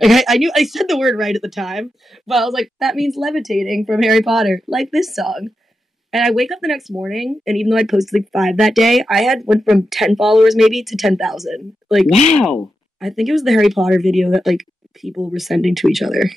Like I, I knew I said the word right at the time, but I was like, that means levitating from Harry Potter, like this song. And I wake up the next morning, and even though I posted like five that day, I had went from ten followers maybe to ten thousand. Like wow, I think it was the Harry Potter video that like people were sending to each other.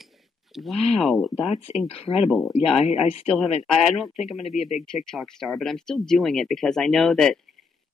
wow, that's incredible. Yeah, I, I still haven't. I don't think I'm going to be a big TikTok star, but I'm still doing it because I know that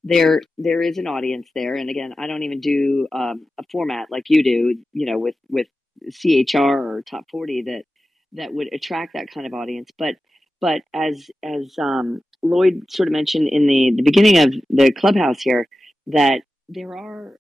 there there is an audience there. And again, I don't even do um, a format like you do. You know, with with CHR or Top 40 that that would attract that kind of audience. But but as as um, Loyd sort of mentioned in the the beginning of the clubhouse here, that there are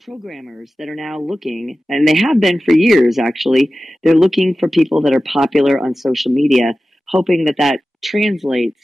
programmers that are now looking, and they have been for years actually. They're looking for people that are popular on social media, hoping that that translates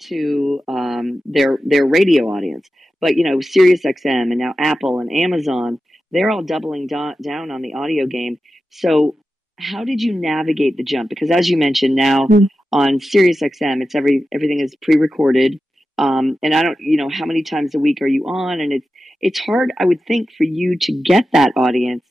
to um, their their radio audience. But you know, SiriusXM and now Apple and Amazon, they're all doubling do- down on the audio game. So, how did you navigate the jump? Because as you mentioned, now Mm. on SiriusXM, it's every everything is pre-recorded. Um, and I don't, you know, how many times a week are you on? And it's it's hard, I would think, for you to get that audience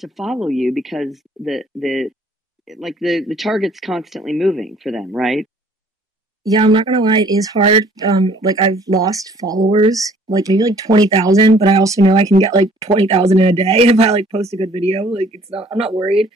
to follow you because the the like the the target's constantly moving for them, right? Yeah, I'm not gonna lie, it is hard. Um, like I've lost followers, like maybe like twenty thousand, but I also know I can get like twenty thousand in a day if I like post a good video. Like it's not, I'm not worried.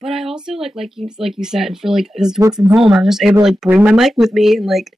But I also like like you like you said for like because work from home, I was just able to like bring my mic with me and like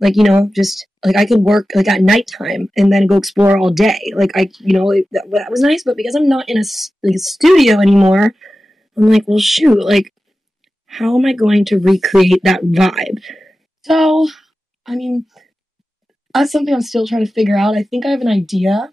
like you know just like I could work like at nighttime and then go explore all day. Like I you know it, that, that was nice, but because I'm not in a s- like a studio anymore, I'm like well shoot like how am I going to recreate that vibe? So, I mean, that's something I'm still trying to figure out. I think I have an idea,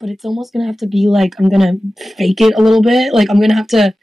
but it's almost gonna have to be like I'm gonna fake it a little bit. Like I'm gonna have to,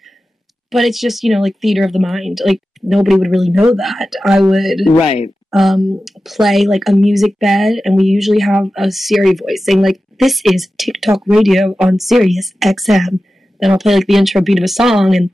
but it's just you know like theater of the mind. Like nobody would really know that. I would Right. Um play like a music bed, and we usually have a Siri voice saying like this is TikTok radio on Sirius XM. Then I'll play like the intro beat of a song and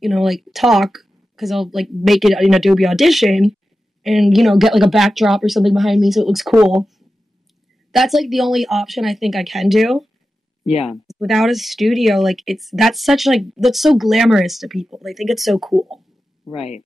you know like talk because I'll like make it in Adobe Audition and you know get like a backdrop or something behind me so it looks cool. That's like the only option I think I can do Yeah. without a studio. Like it's that's such like that's so glamorous to people. They think it's so cool. Right.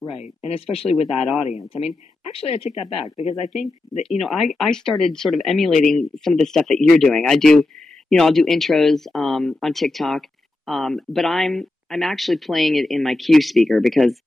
Right. And especially with that audience. I mean, actually, I take that back because I think that, you know, I, I started sort of emulating some of the stuff that you're doing. I do, you know, I'll do intros um, on TikTok, um, but I'm, I'm actually playing it in my cue speaker because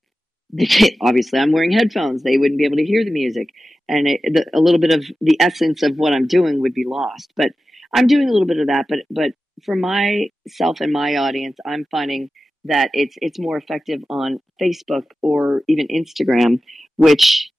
obviously I'm wearing headphones. They wouldn't be able to hear the music. And it, the, a little bit of the essence of what I'm doing would be lost. But I'm doing a little bit of that. But, but for myself and my audience, I'm finding that it's it's more effective on Facebook or even Instagram, which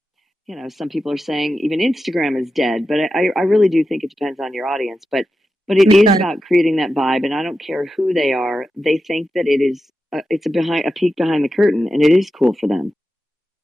you know some people are saying even Instagram is dead. But I, I really do think it depends on your audience. But but it is about creating that vibe, and I don't care who they are. They think that it is a, it's a behind a peek behind the curtain, and it is cool for them.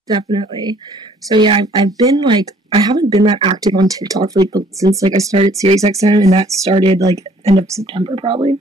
Definitely. So yeah, I've, I've been like I haven't been that active on TikTok like since like I started SiriusXM, and that started like end of September probably.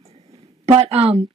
But um,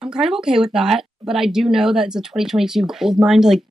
I'm kind of okay with that. But I do know that it's a 2022 gold mine to like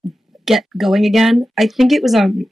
get going again. I think it was um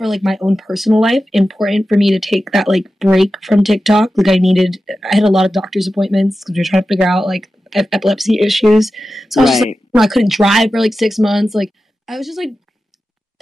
for like my own personal life important for me to take that like break from TikTok. Like I needed, I had a lot of doctor's appointments because we were trying to figure out like ep- epilepsy issues. So I was just like, you know, I couldn't drive for like six months. Like I was just like,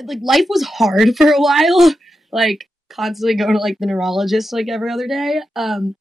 like life was hard for a while. Like constantly going to like the neurologist like every other day. Um,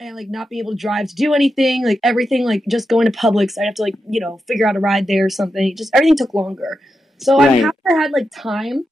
and like not being able to drive to do anything. Like everything, like just going to Publix, I'd have to like you know figure out a ride there or something. Just everything took longer. So Right. I've never had like time.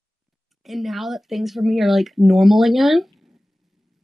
And now that things for me are like normal again,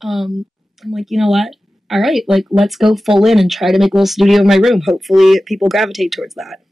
um, I'm like, you know what? All right, like let's go full in and try to make a little studio in my room. Hopefully, people gravitate towards that.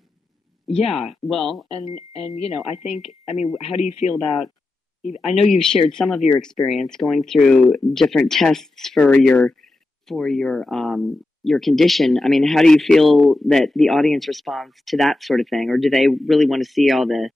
Yeah, well, and and you know, I think I mean, how do you feel about I know you've shared some of your experience going through different tests for your for your um your condition. I mean, how do you feel that the audience responds to that sort of thing or do they really want to see all the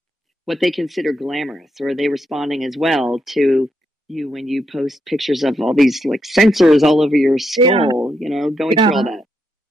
what they consider glamorous or are they responding as well to you when you post pictures of all these like sensors all over your skull, you know, going through all that?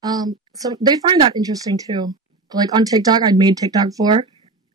Um, so they find that interesting too. Like on TikTok, I'd made TikTok for,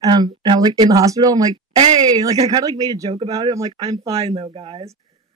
um, and I was like in the hospital. I'm like, hey, like I kind of like made a joke about it. I'm like, I'm fine though, guys.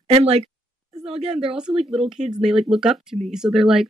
And like, again, they're also like little kids, and they like look up to me. So they're like,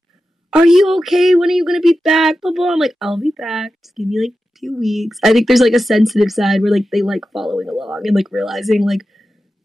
are you okay? When are you gonna be back? Blah blah. I'm like, I'll be back. Just give me like two weeks. I think there's like a sensitive side where like they like following along and like realizing like,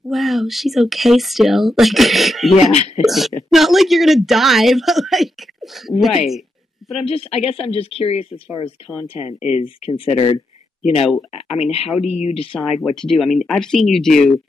wow, she's okay still. Like, yeah, not like you're gonna die, but like, right. But I'm just, I guess I'm just curious as far as content is considered. You know, I mean, how do you decide what to do? I mean, I've seen you do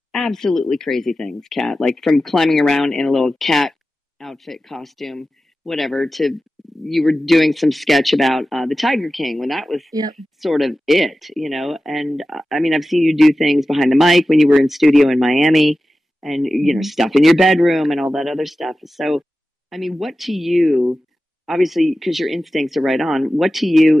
absolutely crazy things, Cat, like from climbing around in a little cat outfit costume whatever to you were doing some sketch about uh, the Tiger King when that was Yep. sort of it, you know. And uh, I mean, I've seen you do things behind the mic when you were in studio in Miami, and you know Mhm. stuff in your bedroom and all that other stuff. So, I mean, what to you? Obviously, because your instincts are right on. What to you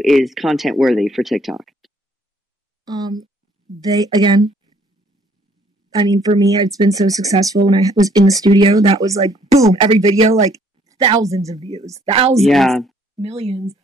is content worthy for TikTok? um, they again. I mean, for me, it's been so successful when I was in the studio. That was like, boom, every video, like thousands of views, thousands. Yeah, millions.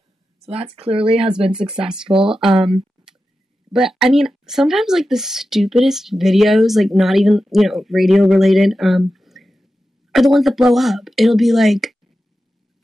So that's clearly has been successful. Um but I mean, sometimes like the stupidest videos, like not even, you know, radio related, um, are the ones that blow up. It'll be like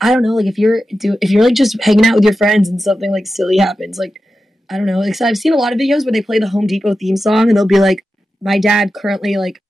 I don't know, like if you're do if you're like just hanging out with your friends and something like silly happens, like I don't know. Like so I've seen a lot of videos where they play the Home Depot theme song and they'll be like, my dad currently like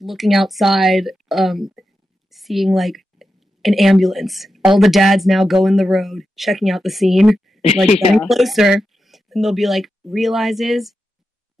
looking outside, um, seeing like an ambulance. All the dads now go in the road, checking out the scene, like Yeah. getting closer. And they'll be like, realizes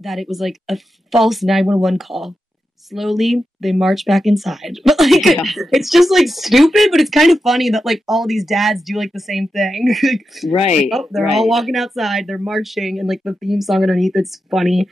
that it was like a false 911 call. Slowly, they march back inside. But like, Yeah. it's just like stupid, but it's kind of funny that like all these dads do like the same thing. right. oh, they're right. all walking outside, they're marching, and like the theme song underneath, it's funny.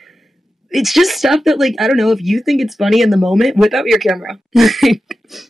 It's just stuff that like I don't know if you think it's funny in the moment, whip out your camera.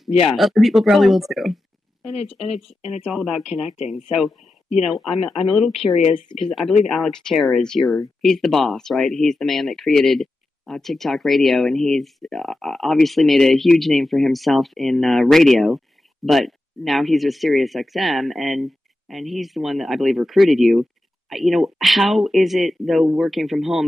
Yeah. Other people probably will too. and it's and it's and it's all about connecting so you know i'm i'm a little curious because i believe Alex Tear is your he's the boss right he's the man that created uh, tiktok radio and he's uh, obviously made a huge name for himself in uh, radio but now he's with sirius xm and and he's the one that i believe recruited you you know how is it though working from home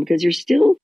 because you're still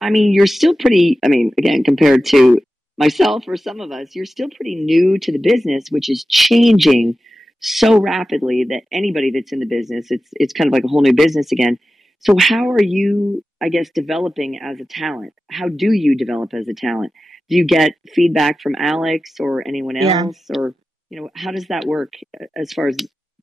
i mean you're still pretty i mean again compared to myself or some of us, you're still pretty new to the business, which is changing so rapidly that anybody that's in the business, it's it's kind of like a whole new business again. So how are you, I guess, developing as a talent? How do you develop as a talent? Do you get feedback from Alex or anyone Yeah. else, or you know, how does that work as far as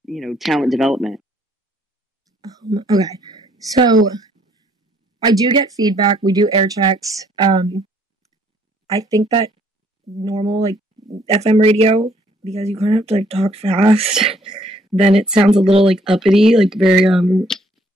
you know talent development? Um, okay, so I do get feedback. We do air checks. Um, I think that normal like FM radio because you kind of have to like talk fast. then it sounds a little like uppity, like very um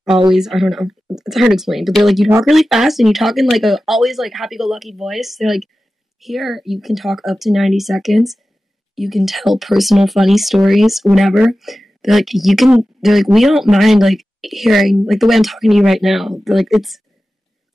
always. I don't know. It's hard to explain, but they're like you talk really fast and you talk in like a always like happy go lucky voice. They're like here you can talk up to ninety seconds. You can tell personal funny stories whenever. They're like you can. They're like we don't mind like hearing like the way I'm talking to you right now. They're like it's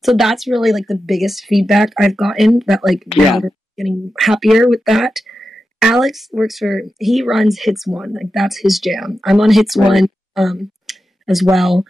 so that's really like the biggest feedback I've gotten that like Yeah. getting happier with that. Alex works for he runs Hits One, like that's his jam. I'm on Hits Right. One um as well.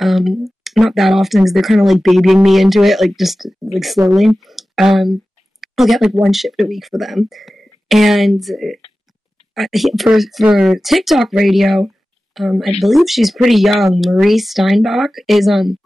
Um not that often because they're kind of like babying me into it, like just like slowly. Um I'll get like one shift a week for them. And uh, he- for for TikTok radio, um, I believe she's pretty young. Marie Steinbach is um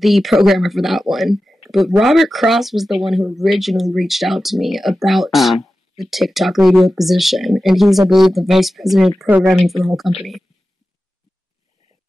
the programmer for that one. But Robert Cross was the one who originally reached out to me about Uh, the TikTok radio position, and he's, I believe, the vice president of programming for the whole company.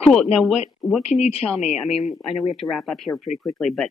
Cool. Now, what what can you tell me? I mean, I know we have to wrap up here pretty quickly, but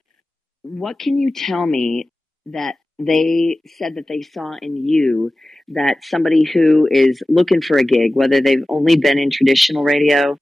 what can you tell me that they said that they saw in you that somebody who is looking for a gig, whether they've only been in traditional radio?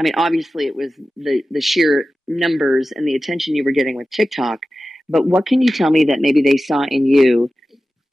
I mean, obviously, it was the the sheer numbers and the attention you were getting with TikTok, but what can you tell me that maybe they saw in you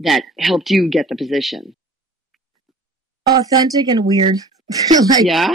that helped you get the position? Authentic and weird. like Yeah.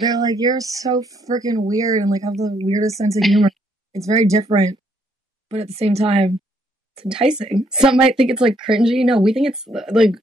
they're like, you're so freaking weird and like have the weirdest sense of humor. It's very different, but at the same time, it's enticing. Some might think it's like cringy. No, we think it's like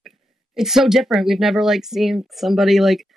it's so different. We've never like seen somebody like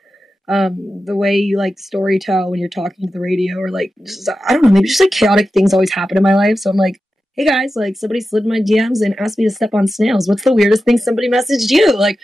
um the way you like story tell when you're talking to the radio or like just, I don't know, maybe just like chaotic things always happen in my life. So I'm like, hey guys, like somebody slid in my DMs and asked me to step on snails. What's the weirdest thing somebody messaged you? Like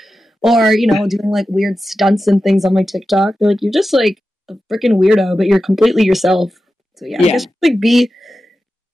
or you know doing like weird stunts and things on my TikTok. They're like, you're just like a freaking weirdo, but you're completely yourself. So yeah, yeah. I guess like be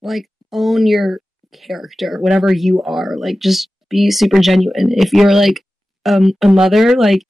like own your character, whatever you are. Like just be super genuine. If you're like um, a mother, like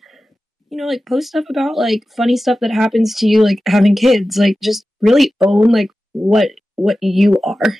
you know, like post stuff about like funny stuff that happens to you, like having kids. Like just really own like what what you are.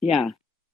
Yeah,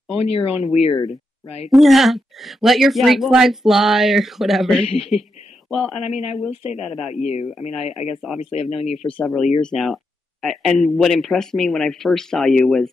own your own weird, right? Yeah, let your freak yeah, well, flag fly or whatever. well, and I mean, I will say that about you. I mean, I, I guess obviously I've known you for several years now, I, and what impressed me when I first saw you was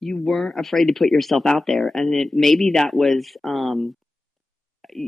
you weren't afraid to put yourself out there, and it, maybe that was um,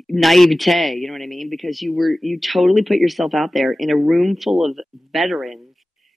naivete. You know what I mean? Because you were you totally put yourself out there in a room full of veterans,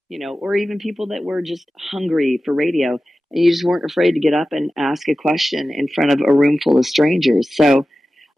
you know, or even people that were just hungry for radio, and you just weren't afraid to get up and ask a question in front of a room full of strangers. So,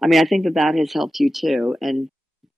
I mean, I think that that has helped you too, and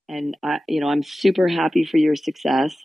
and I, you know, I'm super happy for your success,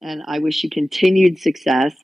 and I wish you continued success.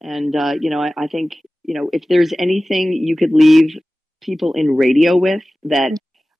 And uh, you know, I, I think you know if there's anything you could leave people in radio with that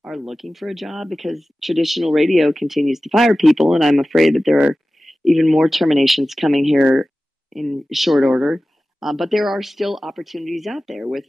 are looking for a job because traditional radio continues to fire people, and I'm afraid that there are even more terminations coming here in short order. Uh, but there are still opportunities out there with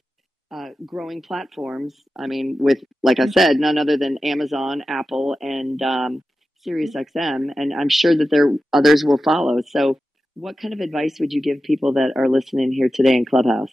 uh, growing platforms. I mean, with like I mm-hmm. said, none other than Amazon, Apple, and um, SiriusXM, mm-hmm. and I'm sure that there others will follow. So, what kind of advice would you give people that are listening here today in Clubhouse?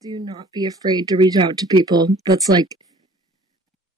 Do not be afraid to reach out to people. That's like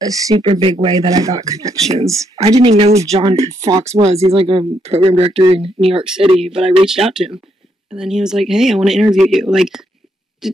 a super big way that I got connections. I didn't even know who John Fox was. He's like a program director in New York City, but I reached out to him. And then he was like, Hey, I want to interview you. Like,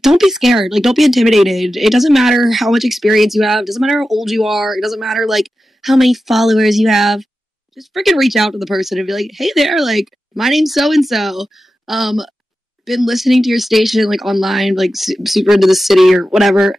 don't be scared. Like, don't be intimidated. It doesn't matter how much experience you have. It doesn't matter how old you are. It doesn't matter, like, how many followers you have. Just freaking reach out to the person and be like, Hey there, like, my name's so and so. Um, been listening to your station, like, online, like, su- super into the city or whatever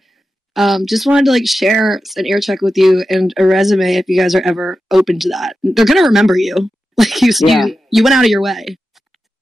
um, just wanted to like share an ear check with you and a resume if you guys are ever open to that. They're gonna remember you. Like you, yeah. you, you went out of your way.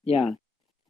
Yeah.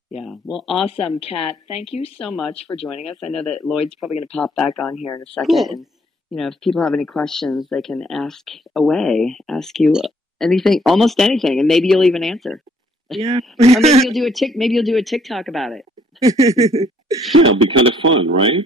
Yeah. Well, awesome, Cat. Thank you so much for joining us. I know that Loyd's probably going to pop back on here in a second. Cool. And, you know, if people have any questions, they can ask away, ask you anything, almost anything, and maybe you'll even answer. Yeah. or maybe you'll do a tick. Maybe you'll do a TikTok about it. yeah, it'll be kind of fun, right?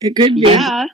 It could be. Yeah.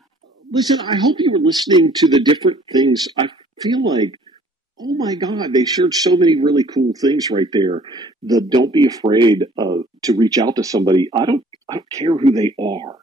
Listen, I hope you were listening to the different things. I feel like, oh my God, they shared so many really cool things right there. The don't be afraid uh, to reach out to somebody. I don't, I don't care who they are.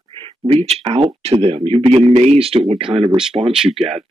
Reach out to them. You'd be amazed at what kind of response you get.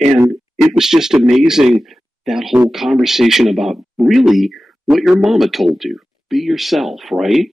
And it was just amazing that whole conversation about really what your mama told you. Be yourself, right?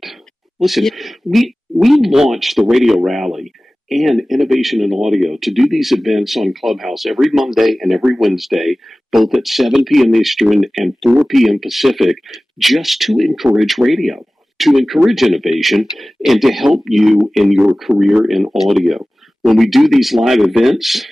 Listen, yeah. we we launched the radio rally and Innovation in Audio to do these events on Clubhouse every Monday and every Wednesday, both at 7 p.m. Eastern and 4 p.m. Pacific, just to encourage radio, to encourage innovation, and to help you in your career in audio. When we do these live events,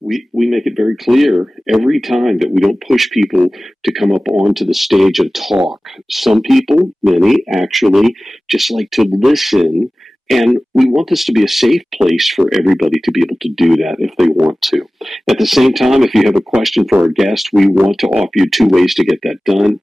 we, we make it very clear every time that we don't push people to come up onto the stage and talk. Some people, many actually, just like to listen and we want this to be a safe place for everybody to be able to do that if they want to. At the same time, if you have a question for our guest, we want to offer you two ways to get that done.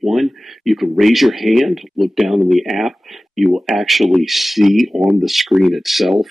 One, you can raise your hand, look down in the app. You will actually see on the screen itself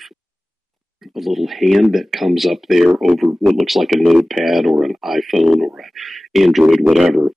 a little hand that comes up there over what looks like a notepad or an iPhone or an Android, whatever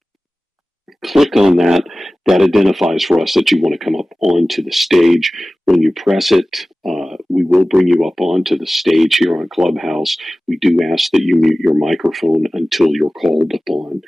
click on that. That identifies for us that you want to come up onto the stage. When you press it, uh, we will bring you up onto the stage here on Clubhouse. We do ask that you mute your microphone until you're called upon.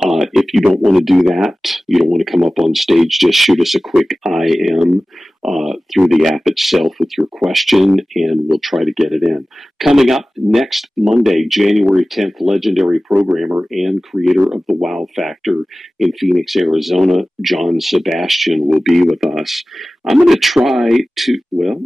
Uh, if you don't want to do that, you don't want to come up on stage, just shoot us a quick IM uh, through the app itself with your question, and we'll try to get it in. Coming up next Monday, January 10th, legendary programmer and creator of the Wow Factor in Phoenix, Arizona, John Sebastian, will be with us. I'm going to try to, well,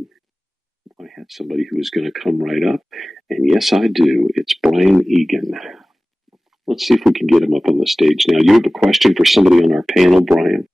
I had somebody who was going to come right up, and yes, I do. It's Brian Egan. Let's see if we can get him up on the stage now. You have a question for somebody on our panel, Brian?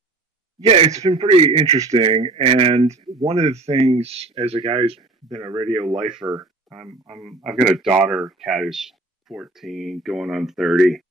Yeah, it's been pretty interesting. And one of the things, as a guy who's been a radio lifer, I'm, I'm I've got a daughter, Kat, who's 14, going on 30.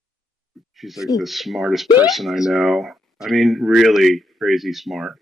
She's like the smartest person I know. I mean, really crazy smart.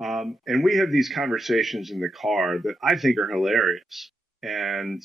Um, and we have these conversations in the car that I think are hilarious. And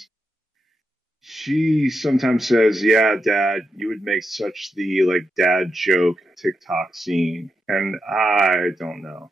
she sometimes says, "Yeah, Dad, you would make such the like dad joke TikTok scene," and I don't know.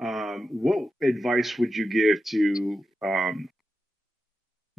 Um, what advice would you give to um,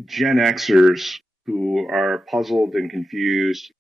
Gen Xers who are puzzled and confused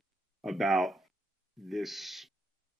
about this?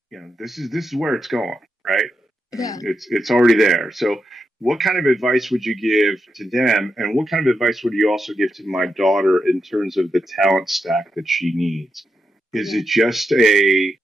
You know, this is this is where it's going, right? Yeah. It's it's already there. So what kind of advice would you give to them? And what kind of advice would you also give to my daughter in terms of the talent stack that she needs? Is it just a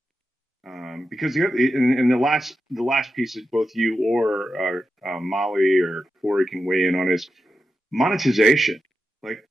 um, because the, other- in, in the last the last piece that both you or uh, uh, Mollie or Corey can weigh in on is monetization. Like,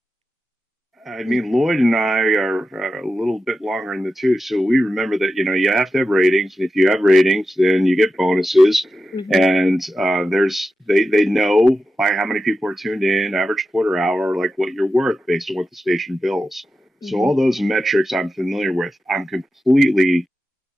I mean, Loyd and I are, are a little bit longer in the tooth, so we remember that you know you have to have ratings, and if you have ratings, then you get bonuses Mhm. and uh, there's they they know by how many people are tuned in, average quarter hour, like what you're worth based on what the station bills. So Mhm. all those metrics I'm familiar with. I'm completely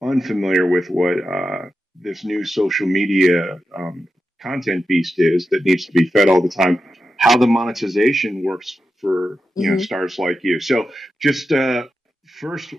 unfamiliar with what uh, this new social media um, content beast is that needs to be fed all the time. How the monetization works for you know Mhm. stars like you. So just uh, first,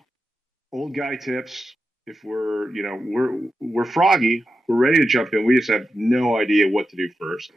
old guy tips. If we're you know we're we're froggy, we're ready to jump in. We just have no idea what to do first.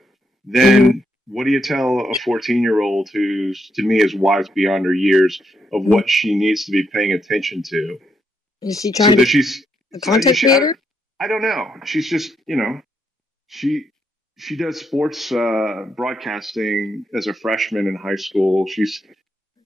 Then what do you tell a 14 year old who's to me is wise beyond her years of what she needs to be paying attention to? Is she So trying to she's a content she- creator? I don't know. She's just, you know, she she does sports uh, broadcasting as a freshman in high school. She's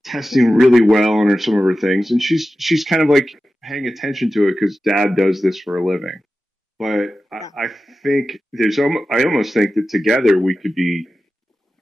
testing really well on her, some of her things, and she's she's kind of like paying attention to it because Dad does this for a living. But I, I think there's I almost think that together we could be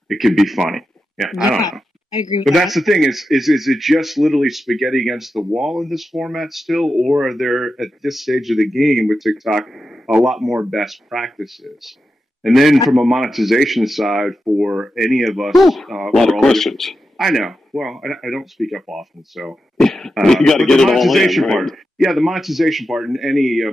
it could be funny. Yeah, I don't know. I agree with But that. that's the thing is is is it just literally spaghetti against the wall in this format still, or are there at this stage of the game with TikTok a lot more best practices? And then from a monetization side, for any of us, Whew, uh, a lot for of all questions. I know. Well, I, I don't speak up often, so you uh, got to get the it all in. monetization right? part. Yeah, the monetization part, and any uh,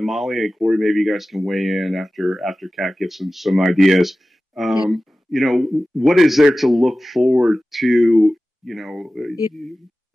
Mollie and Corey, maybe you guys can weigh in after after Cat gives some some ideas. Um, you know, what is there to look forward to? You know, uh, It-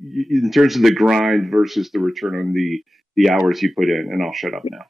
y- in terms of the grind versus the return on the the hours you put in. And I'll shut up now.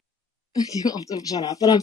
you don't shut up. But um,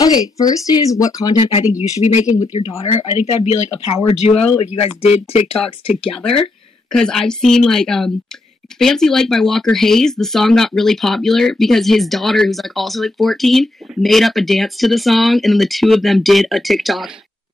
okay. First is what content I think you should be making with your daughter. I think that'd be like a power duo if you guys did TikToks together. Because I've seen like um, "Fancy Like" by Walker Hayes. The song got really popular because his daughter, who's like also like 14, made up a dance to the song, and then the two of them did a TikTok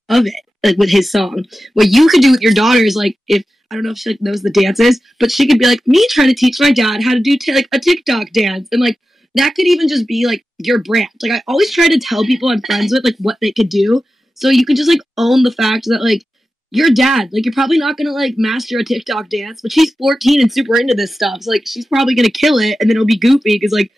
of it, like with his song. What you could do with your daughter is like if I don't know if she like knows the dances, but she could be like me trying to teach my dad how to do t- like a TikTok dance, and like that could even just be like your brand. Like I always try to tell people I'm friends with like what they could do, so you can just like own the fact that like your dad, like you're probably not gonna like master a TikTok dance, but she's 14 and super into this stuff, so like she's probably gonna kill it, and then it'll be goofy because like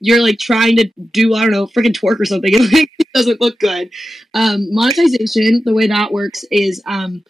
you're like trying to do I don't know freaking twerk or something, and like it doesn't look good. Um, monetization, the way that works is um,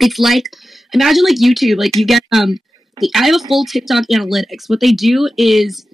it's like imagine like YouTube, like you get um, the, I have a full TikTok analytics. What they do is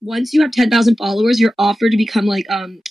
once you have 10,000 followers, you're offered to become like um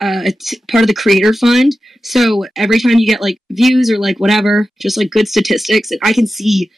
uh, t- part of the creator fund. So every time you get like views or like whatever, just like good statistics, and I can see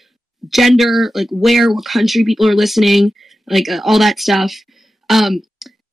gender, like where, what country people are listening, like uh, all that stuff. Um,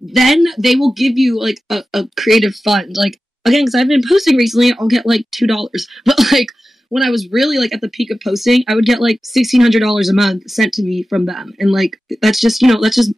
then they will give you like a, a creative fund. Like again, because I've been posting recently, I'll get like two dollars, but like when I was really like at the peak of posting, I would get like sixteen hundred dollars a month sent to me from them, and like that's just you know that's just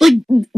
like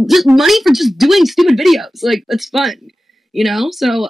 just money for just doing stupid videos. Like that's fun, you know. So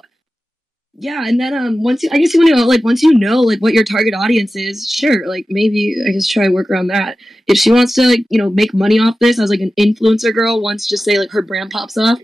yeah, and then um once you I guess you want to know like once you know like what your target audience is, sure, like maybe I guess try work around that. If she wants to like you know make money off this as like an influencer girl, once just say like her brand pops off.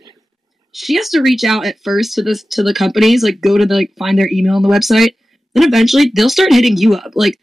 She has to reach out at first to this to the companies, like go to the like find their email on the website. Then eventually they'll start hitting you up. Like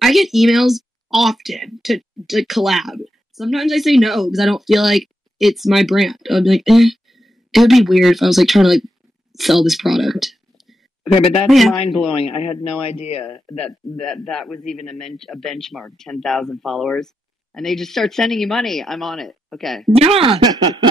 I get emails often to to collab. Sometimes I say no because I don't feel like it's my brand. I'd be like, eh. It would be weird if I was like trying to like sell this product. Okay, but that's Yeah. mind blowing. I had no idea that that that was even a, men- a benchmark, ten thousand followers. and they just start sending you money, I'm on it. Okay. Yeah.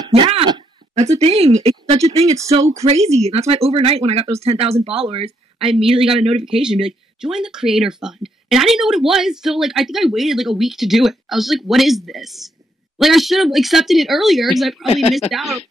yeah. That's a thing. It's such a thing. It's so crazy. And that's why overnight when I got those 10,000 followers, I immediately got a notification be like, join the creator fund. And I didn't know what it was. So like, I think I waited like a week to do it. I was like, what is this? Like I should have accepted it earlier because I probably missed out.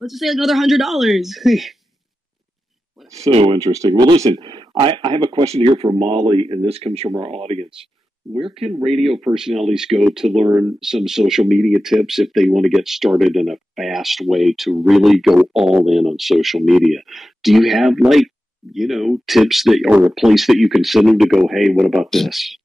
Let's just say like another hundred dollars. so interesting. Well, listen, I, I have a question here for Mollie, and this comes from our audience. Where can radio personalities go to learn some social media tips if they want to get started in a fast way to really go all in on social media? Do you have like, you know, tips that or a place that you can send them to go, hey, what about mm. this?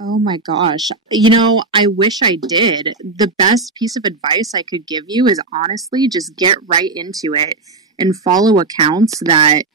Oh my gosh. You know, I wish I did. The best piece of advice I could give you is honestly just get right into it and follow accounts that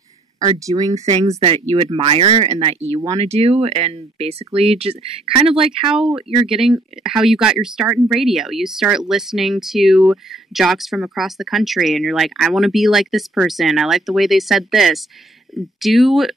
are doing things that you admire and that you want to do and basically just kind of like how you're getting how you got your start in radio you start listening to jocks from across the country and you're like i want to be like this person i like the way they said this do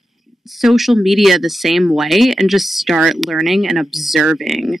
social media the same way and just start learning and observing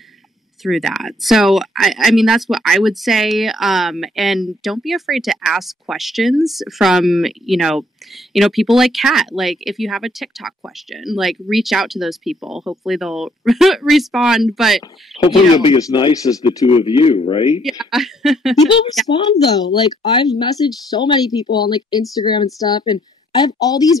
through that. So, I, I mean, that's what I would say. Um, and don't be afraid to ask questions from, you know, you know, people like Cat. Like, if you have a TikTok question, like reach out to those people. Hopefully, they'll respond. But hopefully, you know, they'll be as nice as the two of you, right? Yeah. people respond though. Like, I've messaged so many people on like Instagram and stuff, and I have all these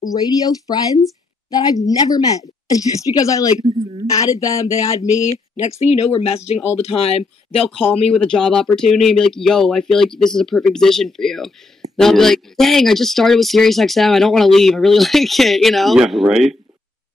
radio friends that I've never met. Just because I like mm-hmm. added them, they add me. Next thing you know, we're messaging all the time. They'll call me with a job opportunity and be like, yo, I feel like this is a perfect position for you. And I'll be like, dang, I just started with SiriusXM. I don't want to leave. I really like it, you know? Yeah, right.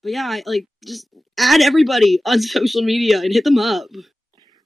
But yeah, I, like just add everybody on social media and hit them up.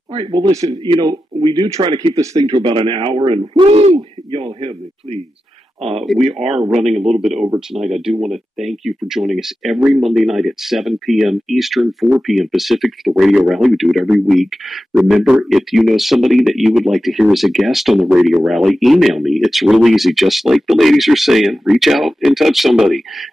All right. Well, listen, you know, we do try to keep this thing to about an hour and whoo, y'all have me, please. Uh, we are running a little bit over tonight. I do want to thank you for joining us every Monday night at 7 p.m. Eastern, 4 p.m. Pacific for the Radio Rally. We do it every week. Remember, if you know somebody that you would like to hear as a guest on the Radio Rally, email me. It's real easy, just like the ladies are saying. Reach out and touch somebody.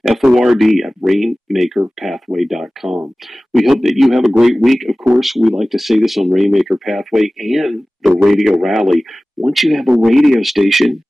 F-O-R-D at rainmakerpathway.com. We hope that you have a great week. Of course, we like to say this on Rainmaker Pathway and the Radio Rally. Once you have a radio station,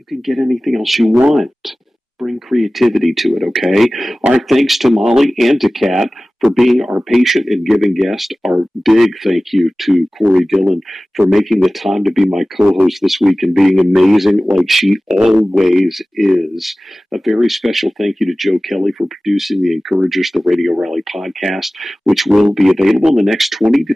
you can get anything else you want. Bring creativity to it, okay? Our thanks to Mollie and to Cat for being our patient and giving guest. Our big thank you to Corey Dylan for making the time to be my co host this week and being amazing like she always is. A very special thank you to Joe Kelley for producing the Encouragers, the Radio Rally podcast, which will be available in the next 20 to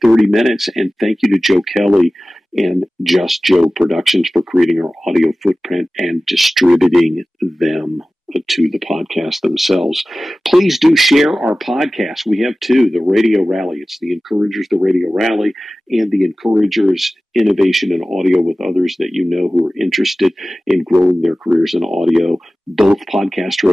30 minutes. And thank you to Joe Kelley and Just Joe Productions for creating our audio footprint and distributing them to the podcast themselves. Please do share our podcast. We have two the Radio Rally. It's the Encouragers, the Radio Rally, and the Encouragers Innovation in Audio with others that you know who are interested in growing their careers in audio. Both podcasts are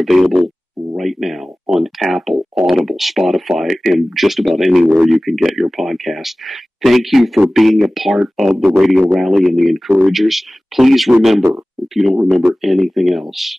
available right now on Apple, Audible, Spotify, and just about anywhere you can get your podcast. Thank you for being a part of the Radio Rally and the Encouragers. Please remember, if you don't remember anything else,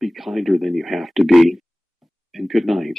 be kinder than you have to be, and good night.